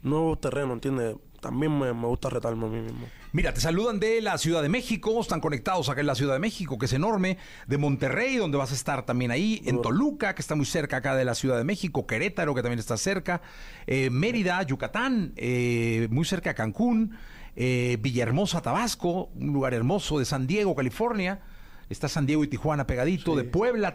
nuevos terrenos, ¿entiendes? También me, me gusta retarme a mí mismo. Mira, te saludan de la Ciudad de México, están conectados acá en la Ciudad de México, que es enorme, de Monterrey, donde vas a estar también ahí, en Toluca, que está muy cerca acá de la Ciudad de México, Querétaro, que también está cerca, eh, Mérida, Yucatán, eh, muy cerca de Cancún, eh, Villahermosa, Tabasco, un lugar hermoso de San Diego, California. Está San Diego y Tijuana pegadito, de Puebla,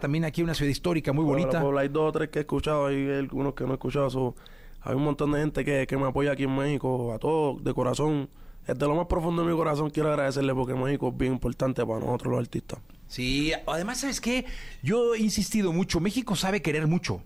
también aquí una ciudad histórica muy Puebla, bonita. Puebla, hay dos o tres que he escuchado, hay algunos que no he escuchado. so, hay un montón de gente que, que me apoya aquí en México, a todos de corazón. Desde lo más profundo de mi corazón quiero agradecerle porque México es bien importante para nosotros los artistas. Sí, además, ¿sabes qué? Yo he insistido mucho, México sabe querer mucho.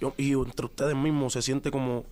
Yo- y entre ustedes mismos se siente como,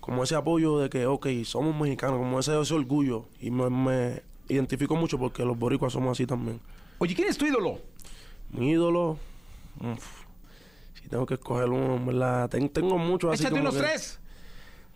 como ese apoyo de que, ok, somos mexicanos, como ese, ese orgullo. Y me, me identifico mucho porque los boricuas somos así también. Oye, ¿quién es tu ídolo? Mi ídolo, uf, si tengo que escoger uno, ¿verdad? Ten- tengo muchos así Échate como unos que- tres.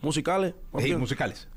Musicales. Sí, musicales.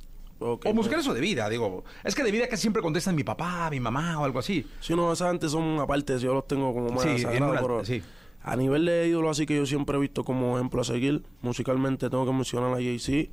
O musicales o de vida, digo. Es que de vida casi siempre contestan mi papá, mi mamá o algo así. Sí, no, esas antes son aparte, yo los tengo como más Sí, en sagrados, una- pero sí. a nivel de ídolo así que yo siempre he visto como ejemplo a seguir, musicalmente tengo que mencionar a Jay-Z,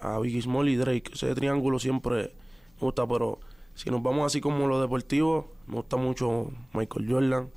a Biggie Small y Drake, ese triángulo siempre me gusta, pero si nos vamos así como lo deportivo, me gusta mucho Michael Jordan,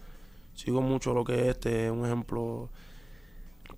sigo mucho lo que es este, un ejemplo,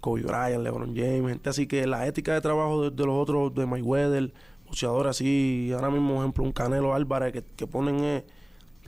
Kobe Bryant, LeBron James, gente así que la ética de trabajo de, de los otros, de Mayweather, boxeadores así, ahora mismo, ejemplo, un Canelo Álvarez que, que ponen eh,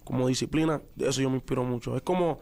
como disciplina, de eso yo me inspiro mucho. Es como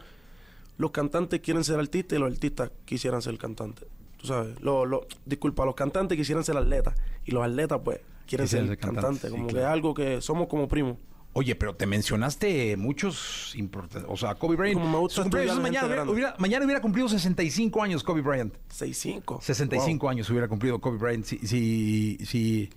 los cantantes quieren ser artistas y los artistas quisieran ser cantantes. Tú sabes, lo, lo, disculpa, los cantantes quisieran ser atletas y los atletas pues quieren Quisieran ser, cantantes, cantantes, sí, como que claro. es algo que somos como primos. Oye, pero te mencionaste muchos importantes. O sea, Kobe Bryant. Como me gusta mañana, hubiera, mañana hubiera cumplido 65 años Kobe Bryant. 6'5". 65 años hubiera cumplido Kobe Bryant. Si, si, si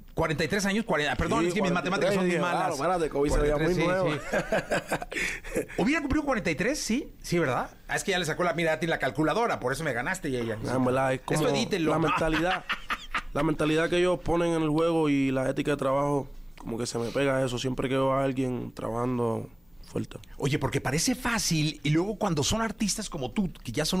43 años, 40, perdón, Sí, es que mis 43, matemáticas son muy malas. claro, espérate, Kobe se veía muy 43, nuevo. sí. ¿Hubiera cumplido 43? Sí, sí, ¿verdad? Ah, es que ya le sacó la mira a ti la calculadora, por eso me ganaste y ella. Ah, en verdad, es como Esto la mentalidad, la mentalidad que ellos ponen en el juego y la ética de trabajo, como que se me pega eso siempre que veo a alguien trabajando fuerte. Oye, porque parece fácil y luego cuando son artistas como tú, que ya son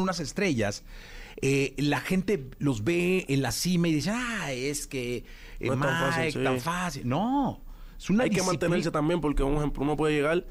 unas estrellas, eh, la gente los ve en la cima y dice, ah, es que No es tan fácil, sí. tan fácil. No, es una Hay que mantenerse también porque, un ejemplo, uno puede llegar,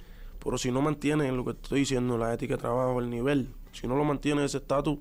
pero si no mantiene lo que estoy diciendo, la ética de trabajo, el nivel, si no lo mantiene ese estatus,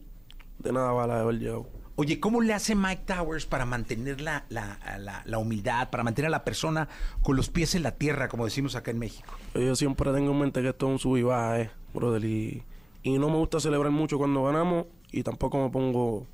de nada vale haber llegado. Oye, ¿cómo le hace Mike Towers para mantener la, la, la- la humildad, para mantener a la persona con los pies en la tierra, como decimos acá en México? Yo siempre tengo en mente que esto es un sub y baja, eh, brother. Y, y no me gusta celebrar mucho cuando ganamos y tampoco me pongo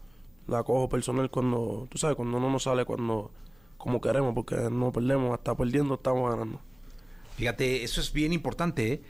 la cojo personal cuando, tú sabes, cuando no nos sale cuando como queremos, porque no perdemos, hasta perdiendo estamos ganando. Fíjate, eso es bien importante, ¿eh?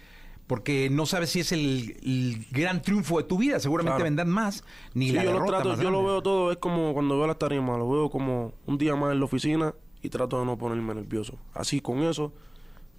Porque no sabes si es el, el gran triunfo de tu vida. Seguramente Claro. vendrán más, ni Sí, la yo lo trato, más yo lo veo todo, es como cuando veo las tarimas, lo veo como un día más en la oficina y trato de no ponerme nervioso. Así con eso,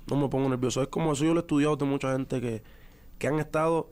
no me pongo nervioso. Es como eso yo lo he estudiado de mucha gente que, que han estado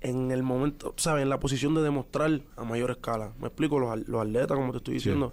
en el momento, ¿sabes? En la posición de demostrar a mayor escala. Me explico, los, los atletas, como te estoy diciendo,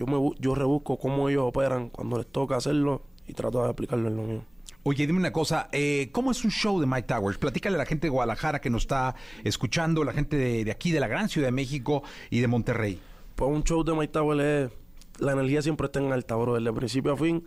yo, me, yo rebusco cómo ellos operan cuando les toca hacerlo y trato de aplicarlo en lo mío. Oye, dime una cosa, eh, ¿cómo es un show de Mike Towers? Platícale a la gente de Guadalajara que nos está escuchando, la gente de, de aquí, de la gran Ciudad de México y de Monterrey. Pues un show de Mike Tower es... La energía siempre está en alta, bro, desde principio a fin.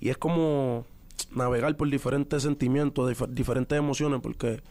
Y es como navegar por diferentes sentimientos, dif- diferentes emociones, porque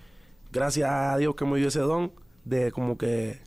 gracias a Dios que me dio ese don de como que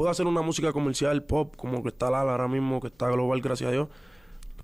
puedo hacer una música comercial, pop, como que está Lala ahora mismo, que está global, gracias a Dios,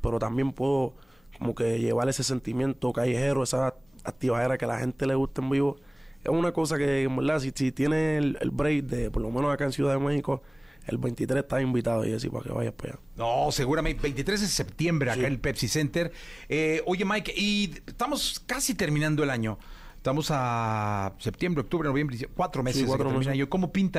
pero también puedo como que llevar ese sentimiento callejero, esa activadera que a la gente le gusta en vivo. Es una cosa que, en verdad, si, si tiene el, el break de, por lo menos acá en Ciudad de México, el 23 está invitado y así para que vayas para allá. No, seguramente 23 de septiembre acá Sí. en el Pepsi Center. Eh, oye, Mike, y estamos casi terminando el año. Estamos a septiembre, octubre, noviembre, cuatro meses. de cuatro meses. año. ¿Cómo pinta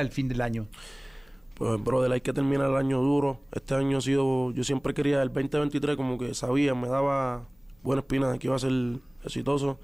el fin del año? Pues, brother, hay que terminar el año duro. Este año ha sido, yo siempre quería el 2023, como que sabía, me daba buena espina de que iba a ser exitoso.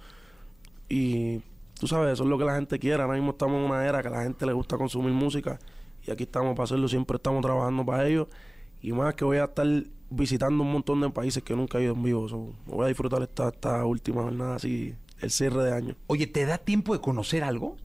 Y tú sabes, eso es lo que la gente quiere. Ahora mismo estamos en una era que a la gente le gusta consumir música. Y aquí estamos para hacerlo, siempre estamos trabajando para ello. Y más que voy a estar visitando un montón de países que nunca he ido en vivo. So, voy a disfrutar esta, esta última jornada así, el cierre de año. Oye, ¿te da tiempo de conocer algo?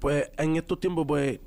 Pues en estos tiempos, pues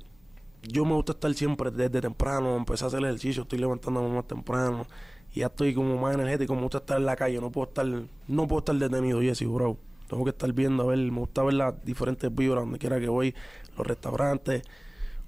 yo me gusta estar siempre desde temprano, empecé a hacer ejercicio, estoy levantándome más temprano y ya estoy como más energético, me gusta estar en la calle, no puedo estar, no puedo estar detenido, Jesse, bro. Tengo que estar viendo, a ver, me gusta ver las diferentes vibras donde quiera que voy, los restaurantes,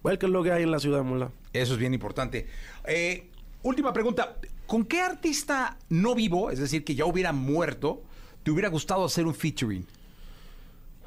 ver qué es lo que hay en la ciudad, ¿verdad? Eso es bien importante. Eh, última pregunta. ¿Con qué artista no vivo, es decir, que ya hubiera muerto, te hubiera gustado hacer un featuring?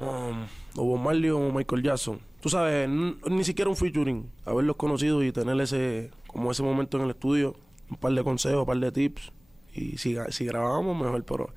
Um, o Bob Marley o Michael Jackson. Tú sabes, n- ni siquiera un featuring, haberlos conocido y tener ese, como ese momento en el estudio, un par de consejos, un par de tips Y si, si grabábamos, mejor, pero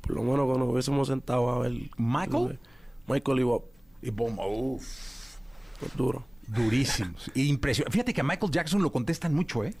por lo menos cuando nos hubiésemos sentado a ver. ¿Michael? Michael y Bob. Y boom, uf. Pues duro. Durísimos. Impresionante. Fíjate que a Michael Jackson lo contestan mucho, ¿eh?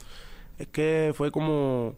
Es que fue como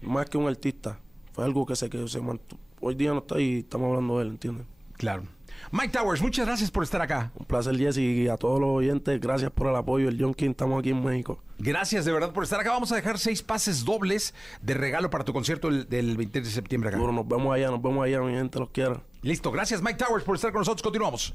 más que un artista. Fue algo que se quedó. Se mantu- Hoy día no está y estamos hablando de él, ¿entiendes? Claro. Mike Towers, muchas gracias por estar acá. Un placer, Jesse, y a todos los oyentes, gracias por el apoyo. El John King, estamos aquí en México. Gracias de verdad por estar acá. Vamos a dejar seis pases dobles de regalo para tu concierto el- del 23 de septiembre acá. Bueno, nos vemos allá, nos vemos allá, mi gente, los quiero. Listo. Gracias, Mike Towers, por estar con nosotros. Continuamos.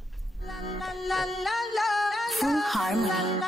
Full Harmony.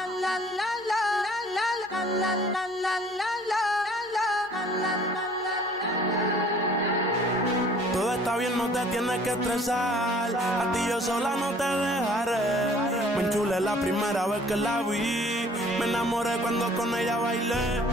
Todo está bien, no te tienes que estresar. A ti yo sola no te dejaré. Me enchulé la primera vez que la vi. Me enamoré cuando con ella bailé.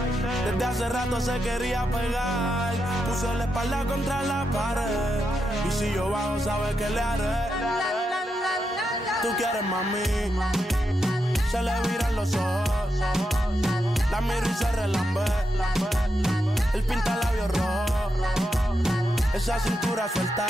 Desde hace rato se quería pegar. Puso la espalda contra la pared. Y si yo bajo, sabes que le haré. Tú quieres mami. Se le viran los ojos. La miro y se relambe. Esa cintura suelta.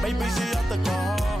Baby, si yo te cojo,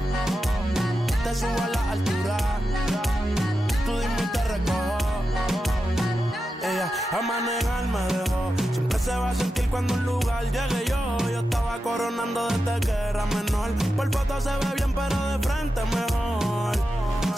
te subo a la altura. Tú dime y te recojo. Ella a manejar me dejó. Siempre se va a sentir cuando un lugar llegue yo. Yo estaba coronando desde que era menor. Por foto se ve bien, pero de frente mejor.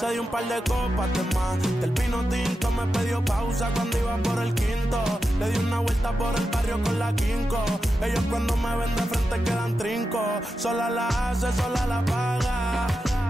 Se dio un par de copas de más. Del vino tinto me pidió pausa cuando iba por el quinto. Le di una vuelta por el barrio con la quinco. Ellos cuando me ven de frente quedan trinco. Sola la hace, sola la paga.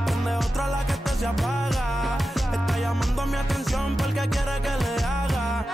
Donde otra la que te se apaga. Está llamando mi atención porque quiere que le haga.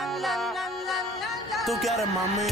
Tú quieres mami.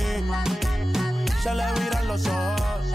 Se le viran los ojos.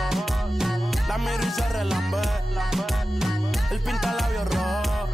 La miro y se relambe. El pinta labios rojo.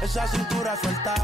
Esa cintura suelta.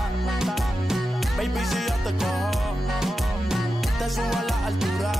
Baby, si yo te cojo, te subo a la altura.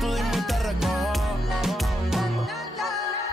Tú dime y te recojo.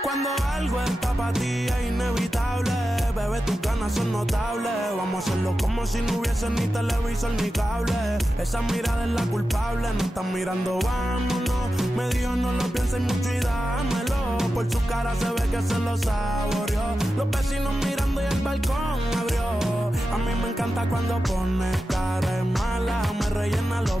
Cuando algo está para ti es inevitable, bebé, tus ganas son notables. Vamos a hacerlo como si no hubiese ni televisor ni cable. Esa mirada es la culpable, no están mirando, vámonos. Me dijo no lo pienses mucho y dámelo. Por su cara se ve que se lo saboreó. Los vecinos mirando y el balcón abrió. A mí me encanta cuando pone cara mala. Me rellena los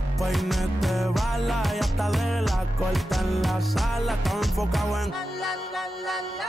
peines de bala y hasta de la corta en la sala. Estaba enfocado en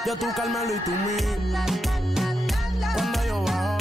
yo tú Carmelo y tú mí. Cuando yo bajo,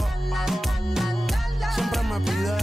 siempre me pide.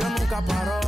Yo nunca paro.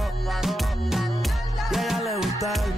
Y a ella le gusta él.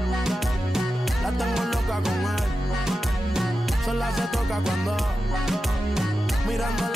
La tengo loca con él. Sola se toca cuando mirándola